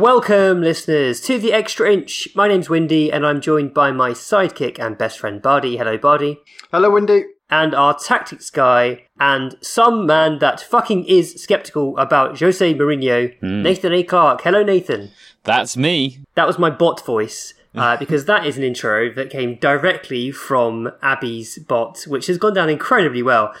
Welcome, listeners, to the Extra Inch. My name's Windy, and I'm joined by my sidekick and best friend Bardi. Hello, Bardi. Hello, Windy. And our tactics guy, and some man that fucking is skeptical about Jose Mourinho, Nathan A. Clark. Hello, Nathan. That's me. That was my bot voice. Uh, because that is an intro that came directly from Abby's bot, which has gone down incredibly well.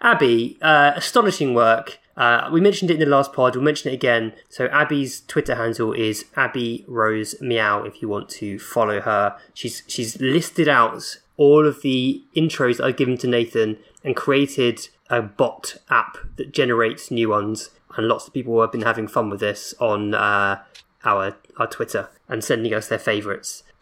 Abby, uh, astonishing work. Uh, we mentioned it in the last pod. We'll mention it again. So Abby's Twitter handle is Abby Rose Meow. If you want to follow her, she's she's listed out all of the intros that I've given to Nathan and created a bot app that generates new ones. And lots of people have been having fun with this on uh, our our Twitter and sending us their favourites.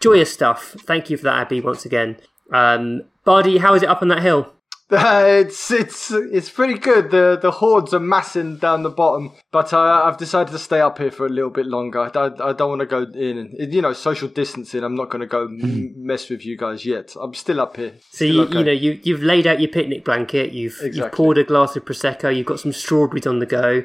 Joyous stuff. Thank you for that, Abby, once again. Um, Bardi, how is it up on that hill? Uh, it's it's it's pretty good. The the hordes are massing down the bottom, but uh, I've decided to stay up here for a little bit longer. I, I don't want to go in. And, you know, social distancing. I'm not going to go m- mess with you guys yet. I'm still up here. So you, okay. you know you you've laid out your picnic blanket. You've you've poured a glass of prosecco. You've got some strawberries on the go.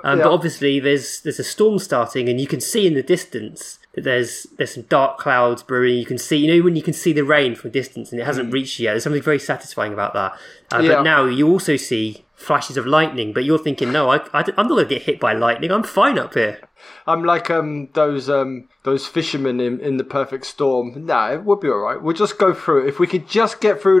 Um, Yeah. But obviously there's there's a storm starting, and you can see in the distance that there's there's some dark clouds brewing. You can see you know when you can see the rain from a distance, and it hasn't reached you yet. There's something very satisfying about that. Uh, Mm. Yeah. But now you also see flashes of lightning, but you're thinking, no, I, I, am not going to get hit by lightning. I'm fine up here. I'm like um those um those fishermen in, in the perfect storm. Nah, it would be all right. We'll just go through. If we could just get through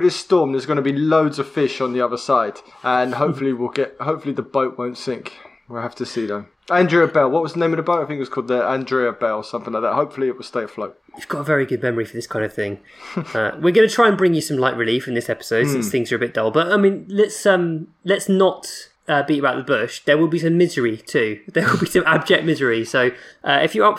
this storm, there's going to be loads of fish on the other side, and hopefully we'll get. Hopefully the boat won't sink. We'll have to see though. Andrea Bell. What was the name of the boat? I think it was called the Andrea Bell, something like that. Hopefully it will stay afloat. You've got a very good memory for this kind of thing. uh, we're going to try and bring you some light relief in this episode since things are a bit dull. But I mean, let's um, let's not uh, beat about the bush. There will be some misery too. There will be some abject misery. So uh, if you're up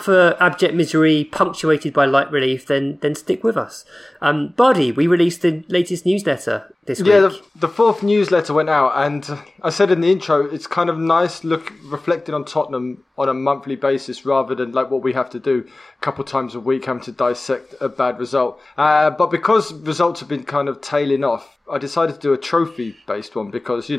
for abject misery punctuated by light relief, then then stick with us. Um, Bardi, we released the latest newsletter this Yeah, week. the, the fourth newsletter went out, and uh, I said in the intro, it's kind of nice look reflecting on Tottenham on a monthly basis rather than like what we have to do a couple times a week, having to dissect a bad result. Uh, but because results have been kind of tailing off, I decided to do a trophy based one because you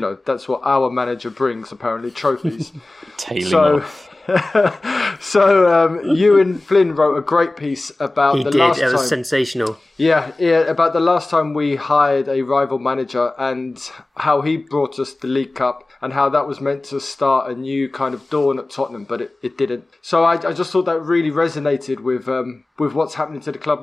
know that's what our manager brings apparently trophies. Tailing so. off. so um, you and Flynn wrote a great piece about he the did. last It was time. sensational. Yeah, yeah, about the last time we hired a rival manager and how he brought us the League Cup and how that was meant to start a new kind of dawn at Tottenham, but it, it didn't. So I, I just thought that really resonated with um, with what's happening to the club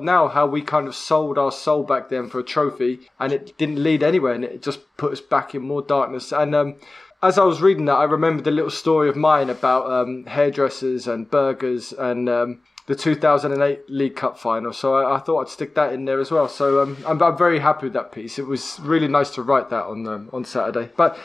now, how we kind of sold our soul back then for a trophy and it didn't lead anywhere and it just put us back in more darkness. And um, as I was reading that, I remembered a little story of mine about um, hairdressers and burgers and um, the 2008 League Cup final. So I, I thought I'd stick that in there as well. So um, I'm, I'm very happy with that piece. It was really nice to write that on um, on Saturday. But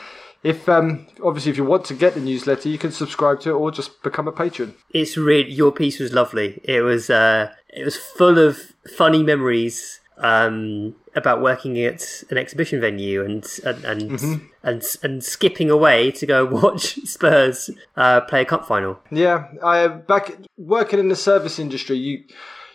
if um, obviously if you want to get the newsletter, you can subscribe to it or just become a patron. It's really your piece was lovely. It was uh, it was full of funny memories um, about working at an exhibition venue and and and, and, and skipping away to go watch Spurs uh, play a cup final. Yeah, I back working in the service industry. You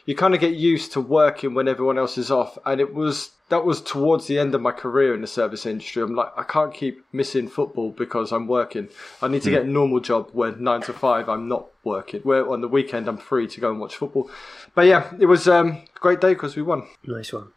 you kind of get used to working when everyone else is off, and it was that was towards the end of my career in the service industry. I'm like, I can't keep missing football because I'm working. I need to get a normal job where nine to five I'm not working. Where on the weekend I'm free to go and watch football. But yeah, it was um, a great day because we won. Nice one.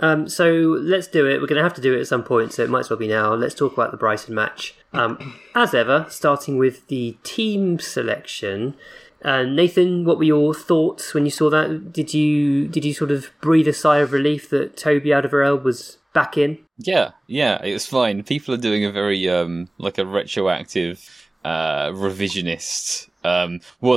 Um, so let's do it. We're going to have to do it at some point, so it might as well be now. Let's talk about the Brighton match. Um, as ever, starting with the team selection. Uh, Nathan, what were your thoughts when you saw that? Did you did you sort of breathe a sigh of relief that Toby Alderweireld was back in? Yeah, yeah, it's fine. People are doing a very um like a retroactive uh revisionist um well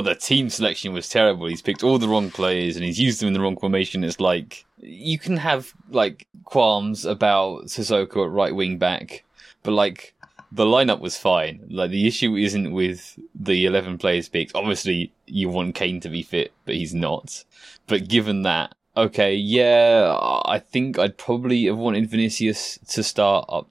the team selection was terrible. He's picked all the wrong players and he's used them in the wrong formation. It's like you can have like qualms about Sissoko at right wing back, but like the lineup was fine. Like the issue isn't with the eleven players picked. Obviously, you want Kane to be fit, but he's not. But given that, okay, yeah, I think I'd probably have wanted Vinicius to start up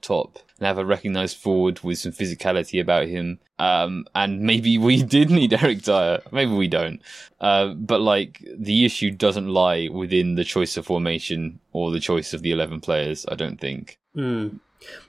top and have a recognised forward with some physicality about him. Um, and maybe we did need Eric Dier. Maybe we don't. Uh, but like the issue doesn't lie within the choice of formation or the choice of the eleven players. I don't think.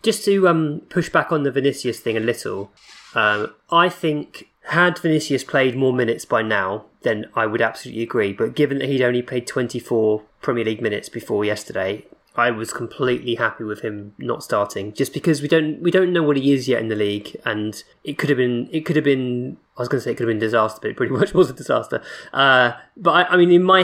Just to um, push back on the Vinicius thing a little, um, I think had Vinicius played more minutes by now, then I would absolutely agree. But given that he'd only played 24 Premier League minutes before yesterday, I was completely happy with him not starting, just because we don't we don't know what he is yet in the league, and it could have been it could have been I was going to say it could have been disaster, but it pretty much was a disaster. Uh, but I, I mean, in my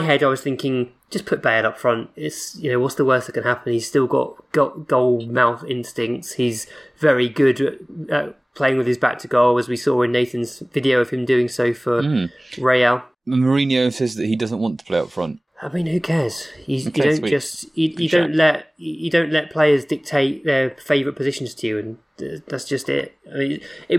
head, I was thinking just put Bale up front. It's you know what's the worst that can happen? He's still got got goal mouth instincts. He's very good at, at playing with his back to goal, as we saw in Nathan's video of him doing so for Real. Mourinho says that he doesn't want to play up front. I mean, who cares? You, you don't just you, you don't let you don't let players dictate their favourite positions to you, and that's just it. I mean, it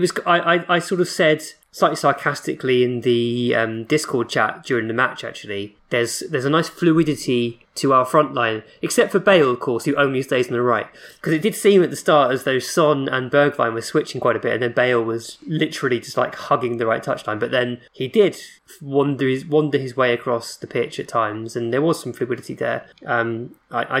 was I, I, I sort of said slightly sarcastically in the um, Discord chat during the match. Actually, there's there's a nice fluidity to our front line, except for Bale, of course, who only stays on the right. Because it did seem at the start as though Son and Bergwijn were switching quite a bit, and then Bale was literally just like hugging the right touchline. But then he did wander his wander his way across the pitch at times, and there was some fluidity there. Um, I, I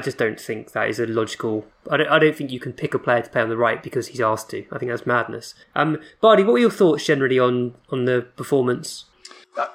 just don't think that is a logical. I don't, I don't think you can pick a player to play on the right because he's asked to. I think that's madness. Um, Bardi, what were your thoughts generally on on the performance?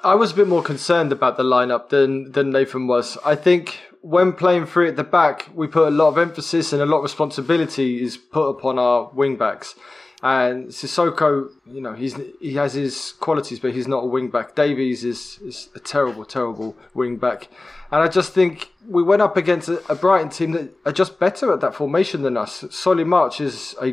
I was a bit more concerned about the lineup than than Nathan was. I think when playing three at the back, we put a lot of emphasis and a lot of responsibility is put upon our wing backs. And Sissoko, you know, he's he has his qualities, but he's not a wing back. Davies is, is a terrible, terrible wing back. And I just think we went up against a, a Brighton team that are just better at that formation than us. Solly March is a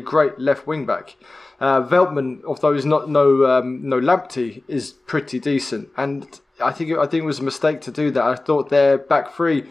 great left wing back. Uh, Veltman, although he's not no um, no Lamptey, is pretty decent. And I think I think it was a mistake to do that. I thought their back three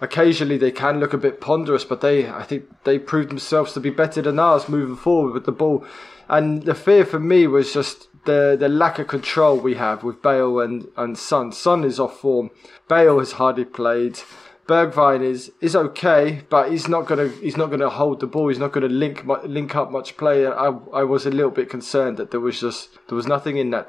occasionally they can look a bit ponderous, but they I think they proved themselves to be better than ours moving forward with the ball. And the fear for me was just the the lack of control we have with Bale and and Son. Son is off form. Bale has hardly played. Bergwijn is is okay, but he's not gonna he's not gonna hold the ball. He's not gonna link link up much play. I I was a little bit concerned that there was just there was nothing in that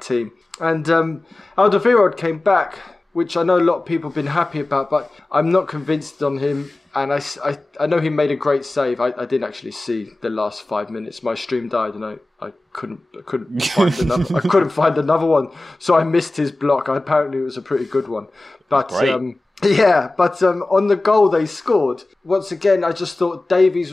team. And um, Alderweireld came back, which I know a lot of people have been happy about, but I'm not convinced on him. And I, I, I know he made a great save. I, I didn't actually see the last five minutes. My stream died, and I, I couldn't I couldn't find another I couldn't find another one. So I missed his block. Apparently, it was a pretty good one. But um, yeah, but um, on the goal they scored, once again, I just thought Davies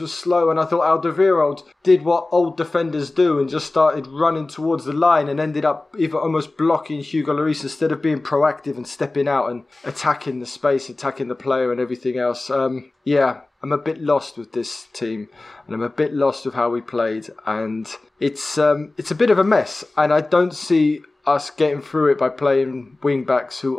was slow, and I thought Alderweireld did what old defenders do and just started running towards the line and ended up either almost blocking Hugo Lloris instead of being proactive and stepping out and attacking the space, attacking the player, and everything else. Um, yeah, I'm a bit lost with this team, and I'm a bit lost with how we played, and it's um, it's a bit of a mess, and I don't see us getting through it by playing wing backs who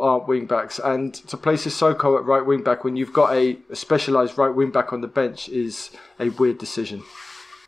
aren't wing backs. And to play Sissoko at right wing back when you've got a, specialised right wing back on the bench is a weird decision.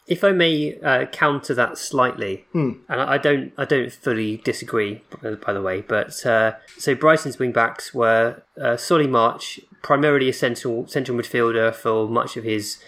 if I may uh, counter that slightly, Hmm. and I don't, I don't fully disagree, by the way. But uh, so Brighton's wing backs were uh, Solly March, primarily a central central midfielder for much of his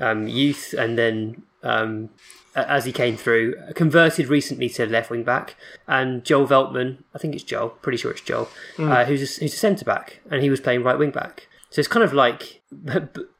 um, youth, and then um, as he came through, converted recently to left wing back, and Joel Veltman, I think it's Joel, pretty sure it's Joel, uh, who's a, who's a centre back, and he was playing right wing back. So it's kind of like,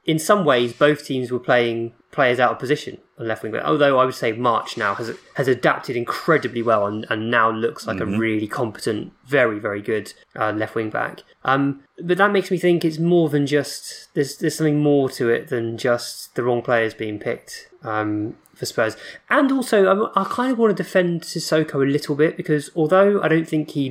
in some ways, both teams were playing players out of position on left wing back. Although I would say March now has has adapted incredibly well and, and now looks like a really competent, very very good uh, left wing back. Um, but that makes me think it's more than just there's there's something more to it than just the wrong players being picked. Um, for Spurs. And also, um, I kind of want to defend Sissoko a little bit because although I don't think he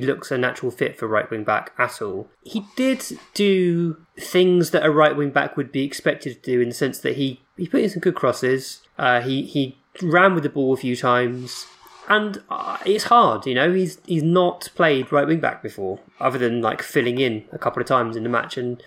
looks a natural fit for right wing back at all, he did do things that a right wing back would be expected to do in the sense that he, he put in some good crosses, uh, he, he ran with the ball a few times. And uh, it's hard, you know. He's he's not played right wing back before, other than like filling in a couple of times in the match. And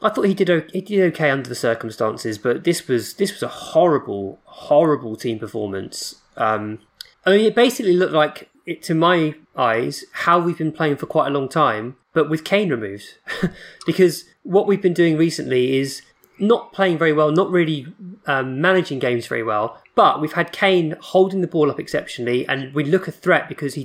I thought he did o- he did okay under the circumstances, but this was this was a horrible, horrible team performance. Um, I mean, it basically looked like, it, to my eyes, how we've been playing for quite a long time, but with Kane removed. because what we've been doing recently is not playing very well, not really um, managing games very well. But we've had Kane holding the ball up exceptionally, and we look a threat because he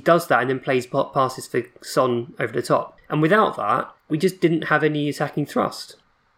does that and then plays pa- passes for Son over the top. And without that, we just didn't have any attacking thrust.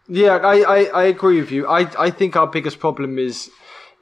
Yeah, I, I, I agree with you. I, I think our biggest problem is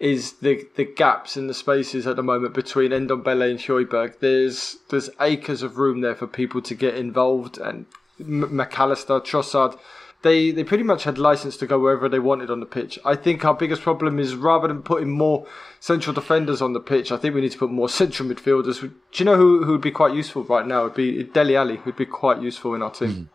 is the the gaps in the spaces at the moment between Ndombele and Højbjerg. There's there's acres of room there for people to get involved, and M- Mac Allister, Trossard, they they pretty much had license to go wherever they wanted on the pitch. I think our biggest problem is rather than putting more central defenders on the pitch, I think we need to put more central midfielders. Do you know who who would be quite useful right now? Would be Dele Alli, who'd be quite useful in our team.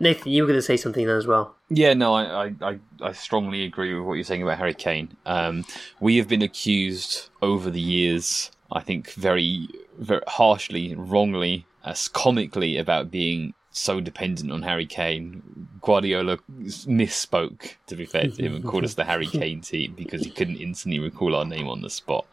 Nathan, you were going to say something then as well. Yeah, no, I, I, I, I strongly agree with what you're saying about Harry Kane. Um, we have been accused over the years, I think, very, very harshly, wrongly, as comically about being so dependent on Harry Kane. Guardiola misspoke, to be fair to him, and called us the Harry Kane team because he couldn't instantly recall our name on the spot.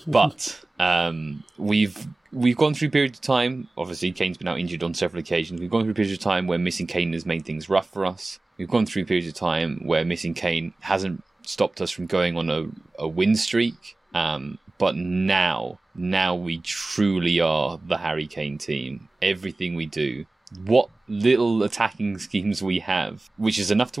but um, we've we've gone through periods of time. Obviously, Kane's been out injured on several occasions. We've gone through periods of time where missing Kane has made things rough for us. We've gone through periods of time where missing Kane hasn't stopped us from going on a, a win streak. Um, but now, now we truly are the Harry Kane team. Everything we do, what little attacking schemes we have, which is enough to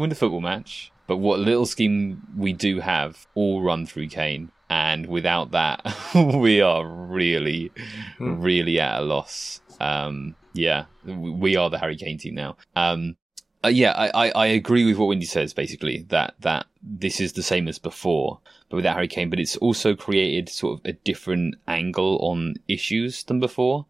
win the football match, but what little scheme we do have, all run through Kane. And without that, we are really, really at a loss. Um, yeah, we are the Harry Kane team now. Um, uh, yeah, I, I, I agree with what Windy says. Basically, that that this is the same as before, but without Harry Kane. But it's also created sort of a different angle on issues than before.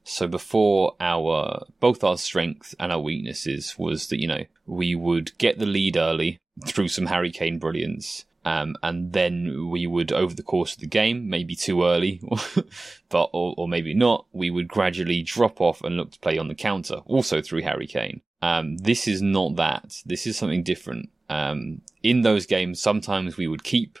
So before our both our strengths and our weaknesses was that you know we would get the lead early through some Harry Kane brilliance. Um, and then we would, over the course of the game, maybe too early, but or, or maybe not, we would gradually drop off and look to play on the counter, also through Harry Kane. Um, this is not that. This is something different. Um, in those games, sometimes we would keep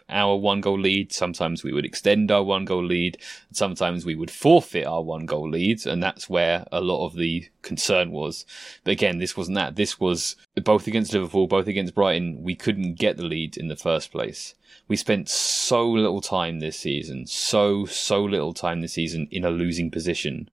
our one goal lead, sometimes we would extend our one goal lead, sometimes we would forfeit our one goal leads, and that's where a lot of the concern was. But again, this wasn't that. This was both against Liverpool, both against Brighton, we couldn't get the lead in the first place. We spent so little time this season, so, so little time this season in a losing position.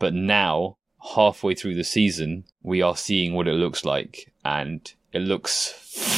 But now, halfway through the season, we are seeing what it looks like, and it looks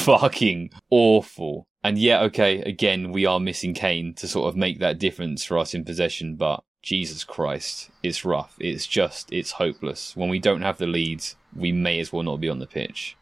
fucking awful. And yeah, okay, again, we are missing Kane to sort of make that difference for us in possession, but Jesus Christ, it's rough. It's just, it's hopeless. When we don't have the leads, we may as well not be on the pitch.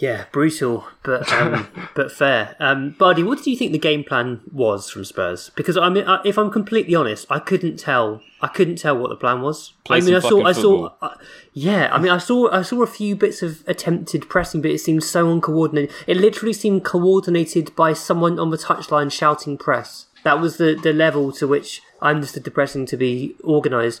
Yeah, brutal, but um, but fair. Um, Bardi, what did you think the game plan was from Spurs? Because I mean, I- if I'm completely honest, I couldn't tell. I couldn't tell what the plan was. Play I mean, I saw, I saw, football. uh, yeah. I mean, I saw, I saw a few bits of attempted pressing, but it seemed so uncoordinated. It literally seemed coordinated by someone on the touchline shouting "press." That was the the level to which I understood the pressing to be organised.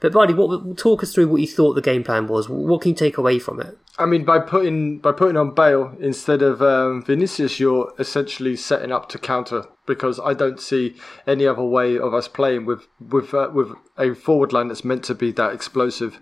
But Bardi, what talk us through what you thought the game plan was. What can you take away from it? I mean, by putting by putting on Bale instead of um, Vinicius, you're essentially setting up to counter because I don't see any other way of us playing with with uh, with a forward line that's meant to be that explosive.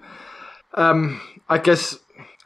Um, I guess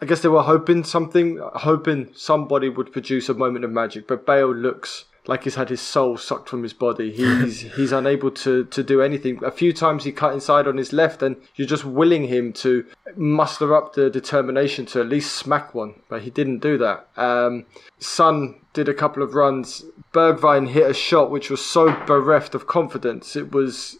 I guess they were hoping something, hoping somebody would produce a moment of magic. But Bale looks like he's had his soul sucked from his body. He's he's unable to to do anything. A few times he cut inside on his left, and you're just willing him to muster up the determination to at least smack one. But he didn't do that. Um, Son did a couple of runs. Bergwijn hit a shot which was so bereft of confidence. It was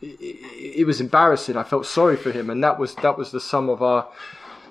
it, it was embarrassing. I felt sorry for him, and that was that was the sum of our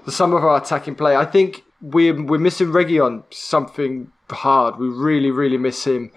the sum of our attacking play. I think we're we're missing Reguilón something hard. We really really miss him.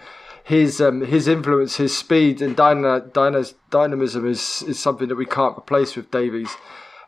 His um, his influence, his speed and dyna, dyna, dynamism is is something that we can't replace with Davies.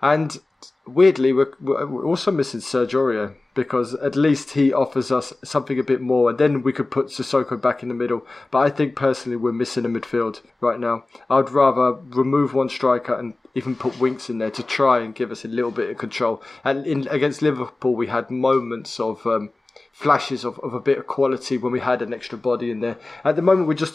And weirdly, we're, we're also missing Sergio because at least he offers us something a bit more, and then we could put Sissoko back in the middle. But I think personally we're missing a midfield right now. I'd rather remove one striker and even put Winks in there to try and give us a little bit of control. And in, against Liverpool, we had moments of um, flashes of, of a bit of quality when we had an extra body in there. At the moment, we're just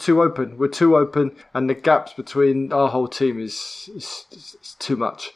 too open. We're too open, and the gaps between our whole team is, is, is too much.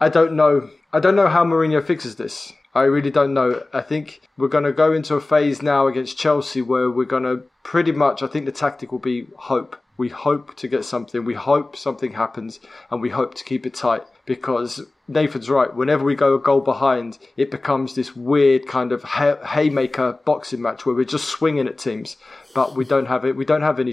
I don't know. I don't know how Mourinho fixes this. I really don't know. I think we're going to go into a phase now against Chelsea where we're going to pretty much, I think the tactic will be hope. We hope to get something. We hope something happens and we hope to keep it tight because Nathan's right. Whenever we go a goal behind, it becomes this weird kind of haymaker boxing match where we're just swinging at teams, but we don't have it. We don't have any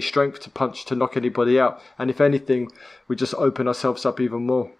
strength to punch to knock anybody out. And if anything, we just open ourselves up even more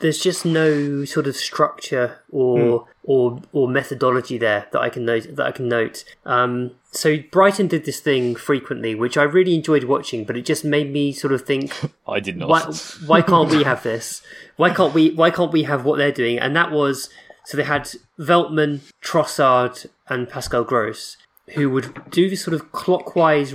there's just no sort of structure or mm. or or methodology there that I can note that I can note. Um, so Brighton did this thing frequently, which I really enjoyed watching, but it just made me sort of think. I did not. Why, why can't we have this? Why can't we? Why can't we have what they're doing? And that was so they had Veltman, Trossard, and Pascal Gross, who would do this sort of clockwise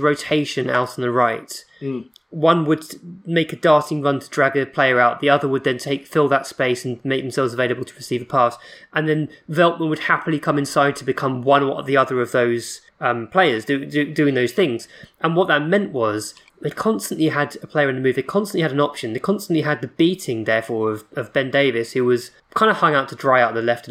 rotation out on the right. Mm one would make a darting run to drag a player out, the other would then take fill that space and make themselves available to receive a pass, and then Veltman would happily come inside to become one or the other of those um, players do, do, doing those things. And what that meant was they constantly had a player in the move, they constantly had an option, they constantly had the beating, therefore, of, of Ben Davies, who was kind of hung out to dry out the left a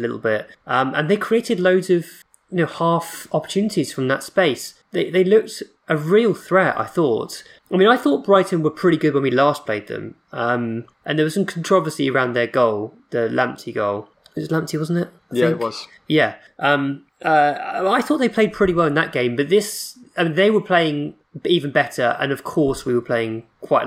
little bit, um, and they created loads of you know half opportunities from that space. They they looked a real threat, I thought. I mean, I thought Brighton were pretty good when we last played them, um, and there was some controversy around their goal, the Lamptey goal. It was Lamptey, wasn't it? I yeah, think? it was. Yeah. Um, uh, I thought they played pretty well in that game, but this, I mean, they were playing even better, and of course, we were playing quite a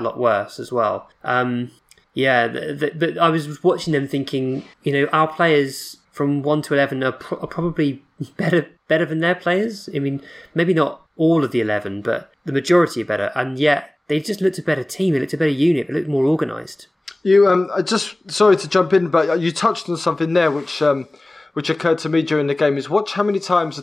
lot worse as well. Um, yeah, but I was watching them thinking, you know, our players from one to eleven are, pro- are probably better better than their players. I mean, maybe not all of the 11, but the majority are better. And yet they just looked a better team. They looked a better unit. They looked more organised. You, um, I just sorry to jump in, but you touched on something there, which um, which occurred to me during the game. Is watch how many times a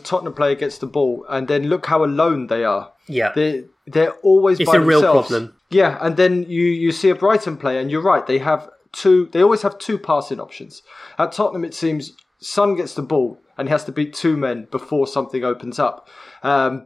Tottenham player gets the ball, and then look how alone they are. Yeah, they they're always it's by a themselves. real problem. Yeah, and then you you see a Brighton player, and you're right. They have two. They always have two passing options. At Tottenham, it seems Son gets the ball and he has to beat two men before something opens up. Um,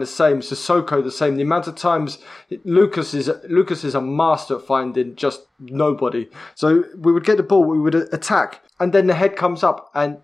the same, Sissoko the same. The amount of times Lucas is Lucas is a master at finding just nobody. So we would get the ball, we would attack, and then the head comes up, and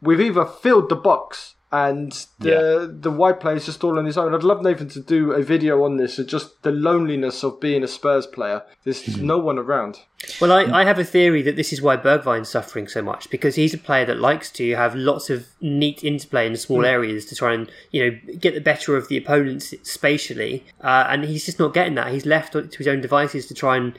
we've either filled the box and the yeah. the white player is just all on his own. I'd love Nathan to do a video on this, of just the loneliness of being a Spurs player. There's mm-hmm. no one around. Well, I, I have a theory that this is why Bergwijn's suffering so much because he's a player that likes to have lots of neat interplay in small mm. areas to try and you know get the better of the opponents spatially, uh, and he's just not getting that. He's left to his own devices to try and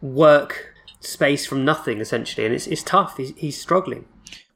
work space from nothing essentially, and it's it's tough. He's, he's struggling.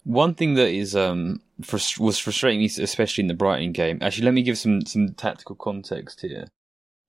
One thing that is um, frust- was frustrating me, especially in the Brighton game. Actually, let me give some some tactical context here.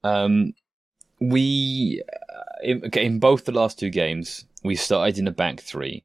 Um, we uh, in, in both the last two games we started in a back three.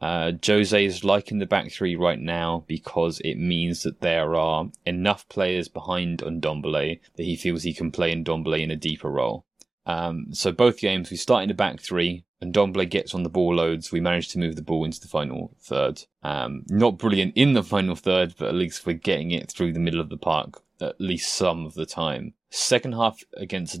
Uh, Jose is liking the back three right now because it means that there are enough players behind Ndombele that he feels he can play Ndombele in a deeper role. Um, so both games we start in the back three and Ndombele gets on the ball loads. We manage to move the ball into the final third. Um, not brilliant in the final third, but at least we're getting it through the middle of the park at least some of the time. Second half against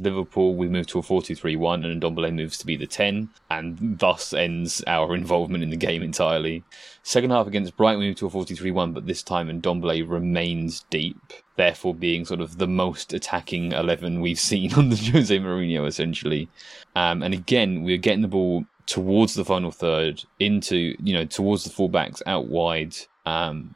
Liverpool, we move to a 4 2 3 1, and Ndombele moves to be the 10, and thus ends our involvement in the game entirely. Second half against Brighton, we move to a 4 2 3 1, but this time Ndombele remains deep, therefore being sort of the most attacking 11 we've seen under Jose Mourinho, essentially. Um, and again, we're getting the ball towards the final third, into, you know, towards the fullbacks out wide, um,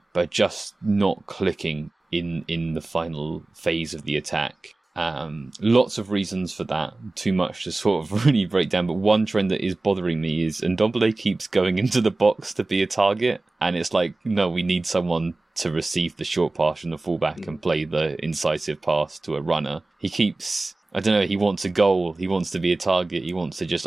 but just not clicking in in the final phase of the attack. Um, lots of reasons for that. Too much to sort of really break down. But one trend that is bothering me is Ndombele keeps going into the box to be a target, and it's like, no, we need someone to receive the short pass from the fullback and play the incisive pass to a runner. He keeps. I don't know. He wants a goal. He wants to be a target. He wants to just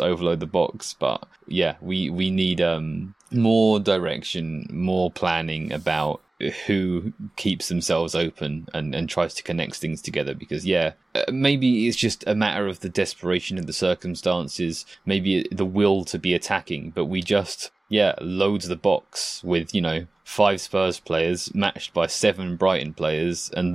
overload the box. But yeah, we we need um more direction, more planning about who keeps themselves open and, and tries to connect things together because yeah uh, maybe it's just a matter of the desperation of the circumstances maybe the will to be attacking but we just yeah loads the box with you know five spurs players matched by seven brighton players and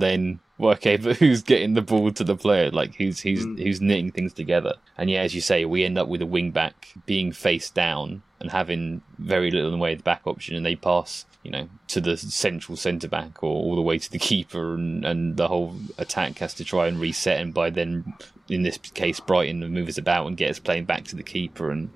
then well, okay but who's getting the ball to the player like who's who's mm. who's knitting things together and yeah as you say we end up with a wing back being face down and having very little in the way of the back option and they pass you know, to the central centre back or all the way to the keeper, and, and the whole attack has to try and reset. And by then, in this case, Brighton move us about and get us playing back to the keeper, and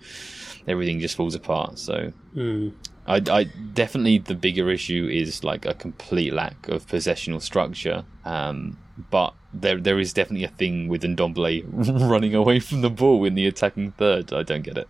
everything just falls apart. So, mm. I, I definitely the bigger issue is like a complete lack of possessional structure. Um, but there there is definitely a thing with Ndombele running away from the ball in the attacking third. I don't get it.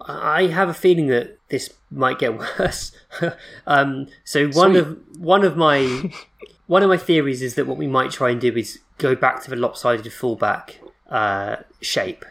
I have a feeling that this might get worse. um, so one Sweet. of one of my one of my theories is that what we might try and do is go back to the lopsided fullback uh, shape.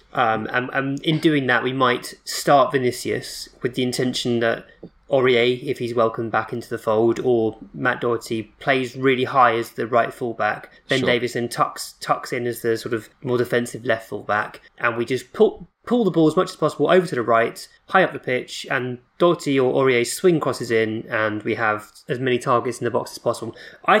Um, and, and in doing that, we might start Vinicius with the intention that Aurier, if he's welcomed back into the fold, or Matt Doherty plays really high as the right fullback. Ben sure. Davies then tucks tucks in as the sort of more defensive left fullback, and we just pull pull the ball as much as possible over to the right, high up the pitch, and Doherty or Aurier swing crosses in, and we have as many targets in the box as possible. I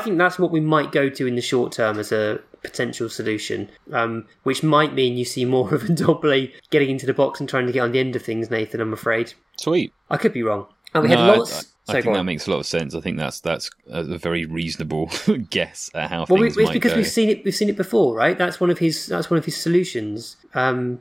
think that's what we might go to in the short term as a potential solution, um, which might mean you see more of Ndombele getting into the box and trying to get on the end of things, Nathan, I'm afraid. Sweet. I could be wrong. And we no, had lots. I, I think that makes a lot of sense. I think that's that's a very reasonable guess at how well, things it's because go. we've seen it. We've seen it before, right? That's one of his. That's one of his solutions. Um,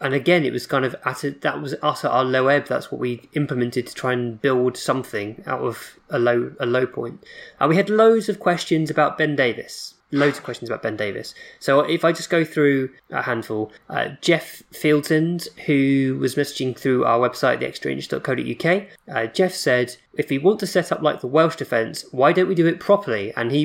and again, it was kind of at a, that was us at our low ebb. That's what we implemented to try and build something out of a low a low point. And uh, we had loads of questions about Ben Davies loads of questions about Ben Davies. So if I just go through a handful, uh, Jeff Fieldland, who was messaging through our website, theextrainch.co.uk, uh, Jeff said, if we want to set up like the Welsh defence, why don't we do it properly? And he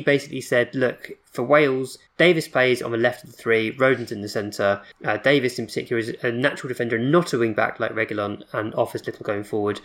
basically said, look, for Wales, Davies plays on the left of the three, Rodon's in the centre. Uh, Davies, in particular, is a natural defender, not a wing back like Reguilón, and offers little going forward.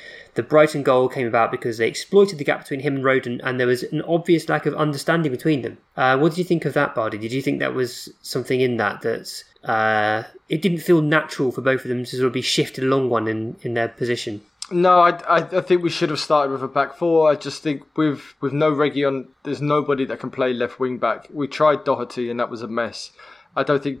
The Brighton goal came about because they exploited the gap between him and Rodon, and there was an obvious lack of understanding between them. Uh, what did you think of that, Bardi? Did you think that was something in that that uh, it didn't feel natural for both of them to sort of be shifted along one in, in their position? No, I, I, I think we should have started with a back four. I just think with with no on there's nobody that can play left wing back. We tried Doherty and that was a mess. I don't think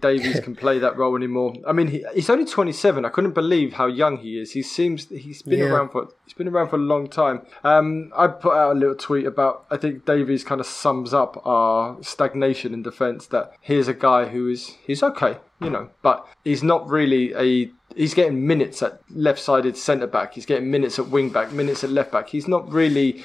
Davies can play that role anymore. I mean, he, he's only 27. I couldn't believe how young he is. He seems he's been yeah. around for he's been around for a long time. Um, I put out a little tweet about I think Davies kind of sums up our stagnation in defence. That here's a guy who is he's okay, you know, but he's not really a he's getting minutes at left-sided centre back. He's getting minutes at wing back, minutes at left back. He's not really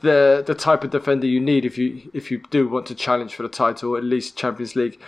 the the type of defender you need if you if you do want to challenge for the title, at least Champions League.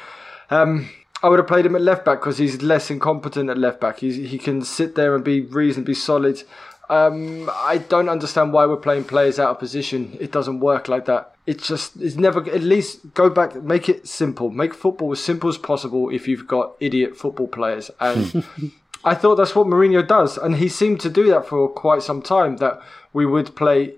Um, I would have played him at left back because he's less incompetent at left back. He's, he can sit there and be reasonably solid. Um, I don't understand why we're playing players out of position. It doesn't work like that. It's just, it's never, at least go back, make it simple. Make football as simple as possible if you've got idiot football players. And I thought that's what Mourinho does, and he seemed to do that for quite some time. That we would play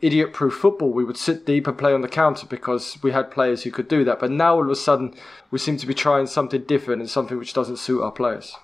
idiot-proof football. We would sit deep and play on the counter because we had players who could do that. But now all of a sudden, we seem to be trying something different and something which doesn't suit our players.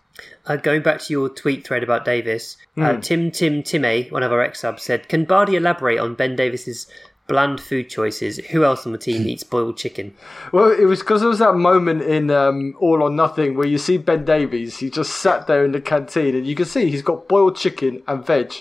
Uh, going back to your tweet thread about Davies, uh, Hmm. Tim Tim Timmy, one of our xSubs, said, "Can Bardi elaborate on Ben Davies's bland food choices? Who else on the team eats boiled chicken?" Well, it was because there was that moment in um, All or Nothing where you see Ben Davies. He just sat there in the canteen, and you can see he's got boiled chicken and veg,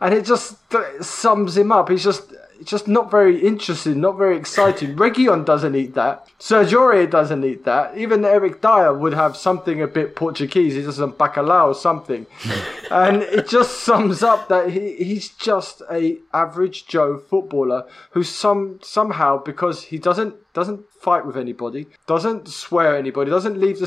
and it just uh, sums him up. He's just just not very interested, not very excited. Reguilón doesn't eat that. Sergio doesn't eat that. Even Eric Dier would have something a bit Portuguese. He does some bacalhau or something, and it just sums up that he, he's just a average Joe footballer who some somehow because he doesn't doesn't fight with anybody, doesn't swear anybody, doesn't leave the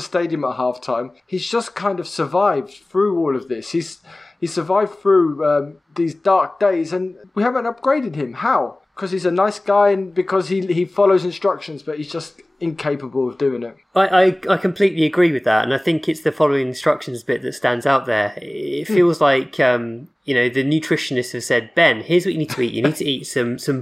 stadium at half time. He's just kind of survived through all of this. He's he survived through um, these dark days, and we haven't upgraded him. How? Because he's a nice guy, and because he he follows instructions, but he's just incapable of doing it. I, I, I completely agree with that, and I think it's the following instructions bit that stands out there. It feels like um, you know the nutritionists have said, Ben, here's what you need to eat. You need to eat some some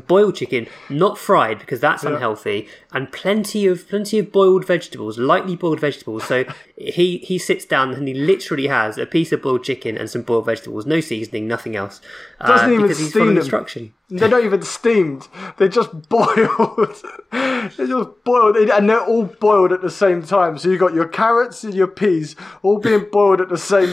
boiled chicken, not fried because that's unhealthy, and plenty of plenty of boiled vegetables, lightly boiled vegetables. So he he sits down and he literally has a piece of boiled chicken and some boiled vegetables, no seasoning, nothing else. uh, Doesn't even because he's following them. instruction. They're not even steamed. They're just boiled. they're just boiled, and they're all boiled at the same time. So you've got your carrots and your peas all being boiled at the same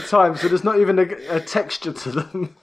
time. So there's not even a, a texture to them.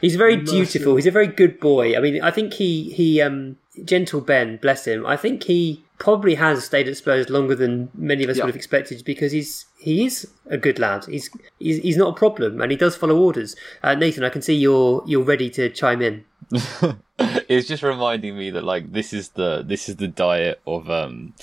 He's very dutiful. He's a very good boy. I mean, I think he he um gentle Ben, bless him. I think he probably has stayed at Spurs longer than many of us Yeah. would have expected because he's he is a good lad. He's he's, he's not a problem and he does follow orders. Uh, Nathan, I can see you're you're ready to chime in. it's just reminding me that like this is the this is the diet of um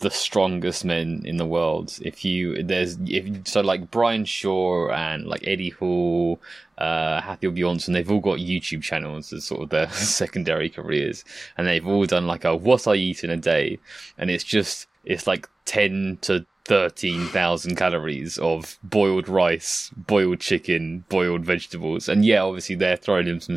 the strongest men in the world. If you there's if so like Brian Shaw and like Eddie Hall, uh Hafthor Bjornsson, they've all got YouTube channels as sort of their secondary careers, and they've all done like a what I eat in a day, and it's just it's like ten to. 13,000 calories of boiled rice, boiled chicken, boiled vegetables. And yeah, obviously they're throwing in some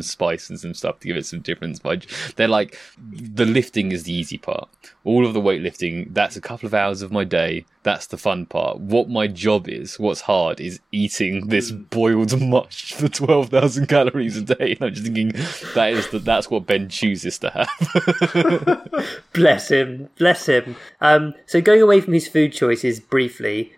spice and some stuff to give it some difference. But they're like, the lifting is the easy part. All of the weightlifting, that's a couple of hours of my day. That's the fun part. What my job is, what's hard, is eating this boiled mush for 12,000 calories a day. And I'm just thinking, that is the, that's what Ben chooses to have. Bless him, bless him. Um, so going away from his food choices briefly,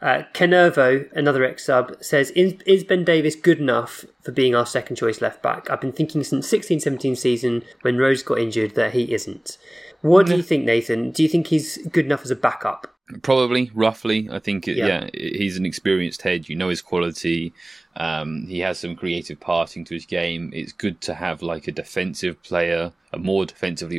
uh, Canervo, another xSub, says, is, is Ben Davies good enough for being our second choice left back? I've been thinking since 16-17 season when Rose got injured that he isn't. What do you think, Nathan? Do you think he's good enough as a backup? Probably, roughly. I think, Yeah. yeah. he's an experienced head. You know his quality. Um, he has some creative passing to his game. It's good to have like a defensive player, a more defensively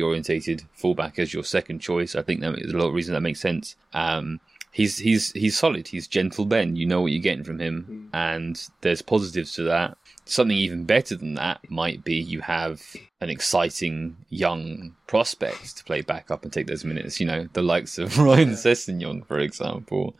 orientated fullback as your second choice. I think that there's a lot of reason that makes sense. Um, he's he's he's solid. He's gentle Ben. You know what you're getting from him, and there's positives to that. Something even better than that might be you have an exciting young prospect to play back up and take those minutes. You know, the likes of Ryan Sessegnon, for example.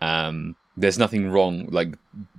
Um, there's nothing wrong. Like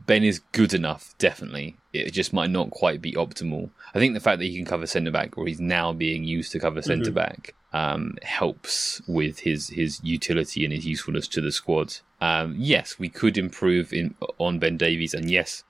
Ben is good enough, definitely. It just might not quite be optimal. I think the fact that he can cover centre back, or he's now being used to cover centre back, um, helps with his his utility and his usefulness to the squad. Um, yes, we could improve in on Ben Davies, and yes,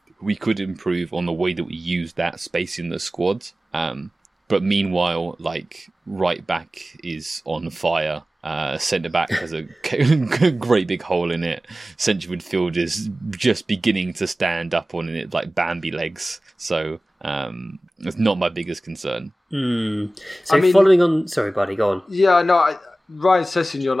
we could improve on the way that we use that space in the squad. Um, but meanwhile, like right back is on fire. Uh, centre back has a great big hole in it. Central midfield is just beginning to stand up on it like Bambi legs. So um, it's not my biggest concern. So I mean- following on, sorry, buddy, go on. Yeah, no, I, Ryan Sessegnon,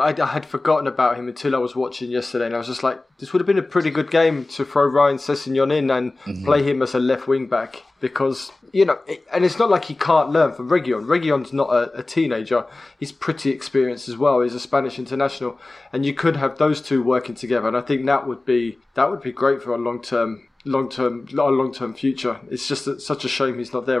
I, I had forgotten about him until I was watching yesterday, and I was just like, this would have been a pretty good game to throw Ryan Sessegnon in and mhm. play him as a left wing back because you know, it, and it's not like he can't learn from Reguilón. Reguilón's not a, a teenager; he's pretty experienced as well. He's a Spanish international, and you could have those two working together, and I think that would be that would be great for a long term. Long term, long term future. It's just such a shame he's not there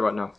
right now.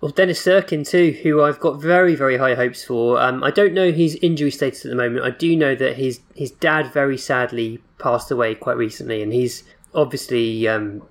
Well, Dennis Cirkin too, who I've got very, very high hopes for. Um, I don't know his injury status at the moment. I do know that his his dad very sadly passed away quite recently, and he's obviously um,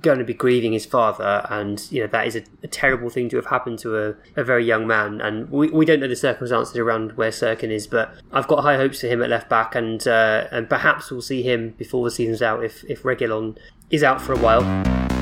going to be grieving his father, and you know that is a, a terrible thing to have happened to a, a, very young man. And we, we don't know the circumstances around where Cirkin is, but I've got high hopes for him at left back, and uh, and perhaps we'll see him before the season's out if if Reguilon is out for a while.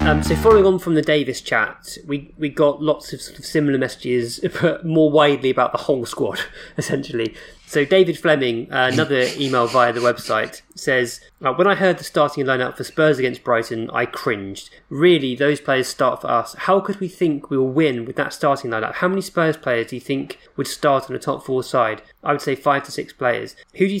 Um, so following on from the Davies chat, we, we got lots of, sort of similar messages, but more widely about the whole squad, essentially. So David Fleming, uh, another email via the website, says, uh, When I heard the starting lineup for Spurs against Brighton, I cringed. Really, those players start for us. How could we think we will win with that starting lineup? How many Spurs players do you think would start on a top four side? I would say five to six players. Who do you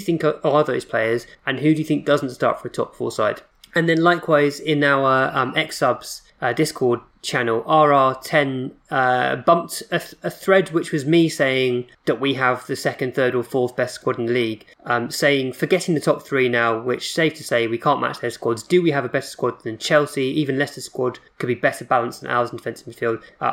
think are, are those players, and who do you think doesn't start for a top four side? And then likewise in our um, xSubs uh, Discord channel, RR10 uh, bumped a, th- a, thread which was me saying that we have the second, third, or fourth best squad in the league. Um, saying, forgetting the top three now, which safe to say we can't match their squads. Do we have a better squad than Chelsea? Even Leicester's squad could be better balanced than ours in defensive midfield. Uh,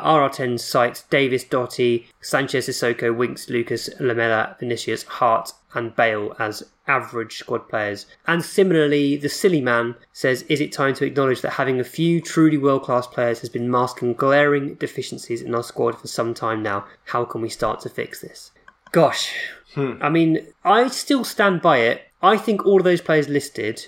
RR10 cites Davies, Doherty, Sanchez, Sissoko, Winks, Lucas, Lamela, Vinicius, Hart, and Bale as average squad players. And similarly, the silly man says, Is it time to acknowledge that having a few truly world class players has been masking glaring deficiencies in our squad for some time now? How can we start to fix this? Gosh, hmm. I mean, I still stand by it. I think all of those players listed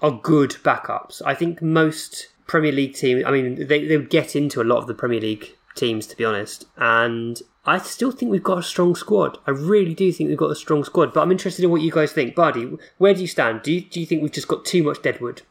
are good backups. I think most Premier League teams, I mean, they, they would get into a lot of the Premier League teams, to be honest. And I still think we've got a strong squad. I really do think we've got a strong squad. But I'm interested in what you guys think. Buddy, where do you stand? Do you, do you think we've just got too much deadwood?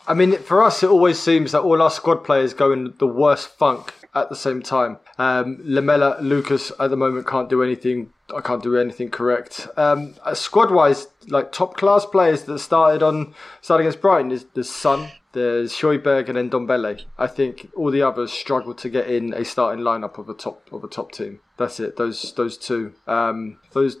I mean, for us, it always seems that all our squad players go in the worst funk at the same time. Um, Lamela, Lucas at the moment can't do anything. I can't do anything correct. Um, uh, squad wise, like top class players that started on started against Brighton is the Son, there's Højbjerg and then Ndombele. I think all the others struggle to get in a starting lineup of a top of a top team. That's it. Those those two, um, those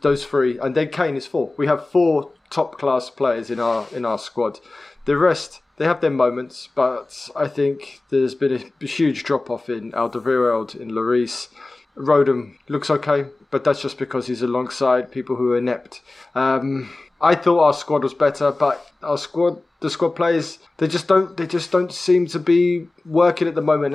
those three, and then Kane is four. We have four top class players in our in our squad. The rest they have their moments, but I think there's been a, huge drop off in Alderweireld, in Lloris. Rodon looks okay, but that's just because he's alongside people who are inept. Um, I thought our squad was better, but our squad, the squad players, they just don't, they just don't seem to be working at the moment.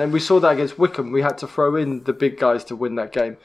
And we saw that against Wycombe. We had to throw in the big guys to win that game.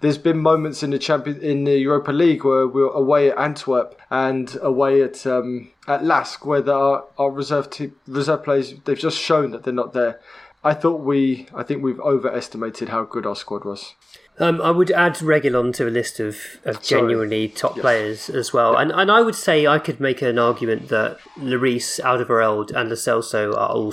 There's been moments in the champion in the Europa League where we are away at Antwerp and away at um, at LASK, where our, our reserve reserve players they've just shown that they're not there. I thought we, I think we've overestimated how good our squad was. Um, I would add Reguilón to a list of, of genuinely top yes. players as well. And and I would say I could make an argument that Lloris, Alderweireld, and Lo Celso are all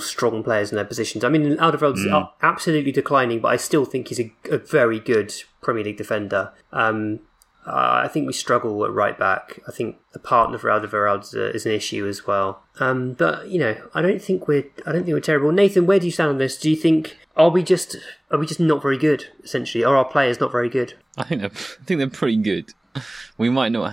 strong players in their positions. I mean, Alderweireld's mm. absolutely declining, but I still think he's a, a very good Premier League defender. Um, uh, I think we struggle at right back. I think the partner for Alderweireld is, is an issue as well. Um, but you know, I don't think we're I don't think we're terrible. Nathan, where do you stand on this? Do you think are we just are we just not very good? Essentially, are our players not very good? I think they're, I think they're pretty good. We might not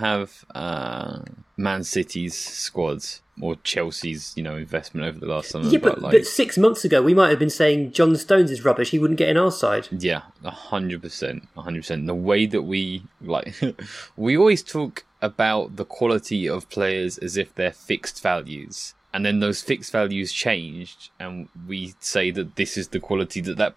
have uh, Man City's squads or Chelsea's, you know, investment over the last summer. Yeah, but, but, like, but six months ago we might have been saying John Stones is rubbish. He wouldn't get in our side. Yeah, hundred percent, hundred percent. The way that we like, we always talk about the quality of players as if they're fixed values. and then those fixed values changed, and we say that this is the quality that that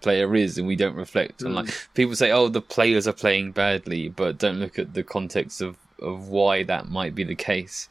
player is, and we don't reflect on like mm. people say, oh, the players are playing badly, but don't look at the context of of why that might be the case.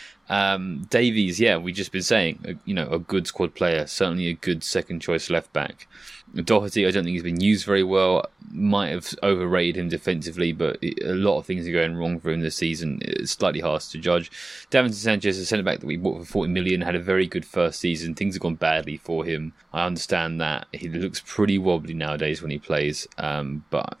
Um, Davies, yeah, we've just been saying, uh, you know, a good squad player, certainly a good second choice left back. Doherty, I don't think he's been used very well. Might have overrated him defensively, but a lot of things are going wrong for him this season. It's slightly harsh to judge. Davinson Sanchez, a centre back that we bought for 40 million, had a very good first season. Things have gone badly for him. I understand that. He looks pretty wobbly nowadays when he plays, um, but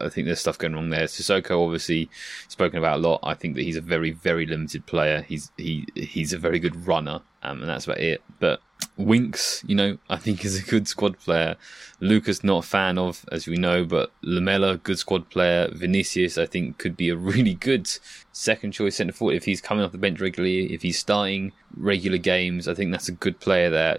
I think there's stuff going wrong there. Sissoko, obviously, spoken about a lot. I think that he's a very, very limited player. He's he he's a very good runner, um, and that's about it. But Winks, you know, I think is a good squad player. Lucas, not a fan of, as we know, but Lamela, good squad player. Vinicius, I think, could be a really good second choice centre forward if he's coming off the bench regularly, if he's starting regular games. I think that's a good player there.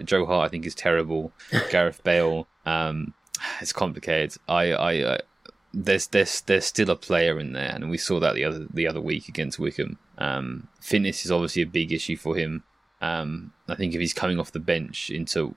Joe Hart, I think, is terrible. Gareth Bale, um, it's complicated. I, I, I there's there's there's still a player in there, and we saw that the other the other week against Wycombe. Um, fitness is obviously a big issue for him. Um, I think if he's coming off the bench into,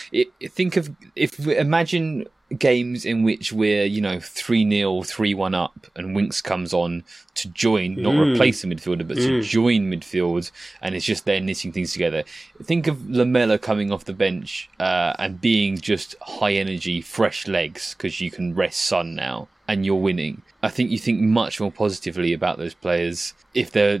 it, think of if imagine games in which we're you know three 0 three one up, and Winks comes on to join, not Mm. replace the midfielder, but to join midfield, and it's just there knitting things together. Think of Lamela coming off the bench uh, and being just high energy, fresh legs because you can rest Son now and you're winning. I think you think much more positively about those players if they're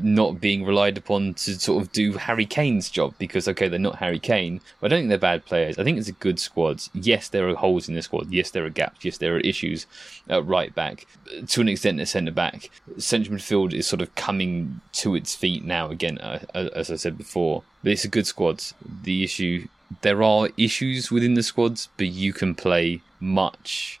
not being relied upon to sort of do Harry Kane's job because okay they're not Harry Kane but I don't think they're bad players. I think it's a good squad. Yes there are holes in the squad. Yes there are gaps. Yes there are issues at right back. To an extent at centre back. Central midfield is sort of coming to its feet now again uh, as I said before. But it's a good squad. The issue there are issues within the squads but you can play much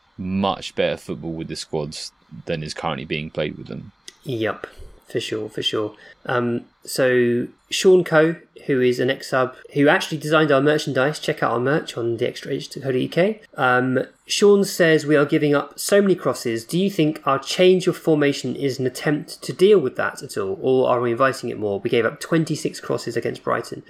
much better football with the squads than is currently being played with them. Yep, for sure, for sure. Um, so Sean Coe, who is an xSub who actually designed our merchandise, check out our merch on the extra theextrainch.co.uk. Um, Sean says we are giving up so many crosses. Do you think our change of formation is an attempt to deal with that at all, or are we inviting it more? We gave up 26 crosses against Brighton,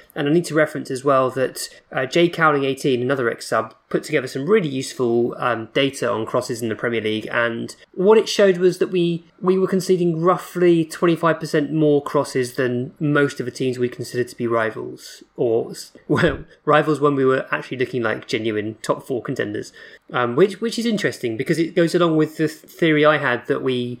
and I need to reference as well that uh, Jay Cowling 18, another xSub, put together some really useful um, data on crosses in the Premier League, and what it showed was that we we were conceding roughly 25% more crosses than most of the teams we considered to be rivals, or well, rivals when we were actually looking like genuine top four contenders. Um, which which is interesting because it goes along with the theory I had that we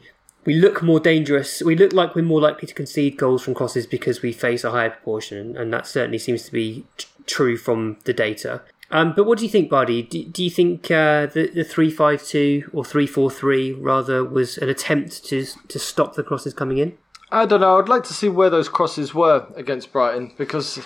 we look more dangerous. We look like we're more likely to concede goals from crosses because we face a higher proportion, and that certainly seems to be t- true from the data. Um, but what do you think, Bardi? Do, do you think uh, the the three five two or three four three rather was an attempt to to stop the crosses coming in? I don't know. I'd like to see where those crosses were against Brighton because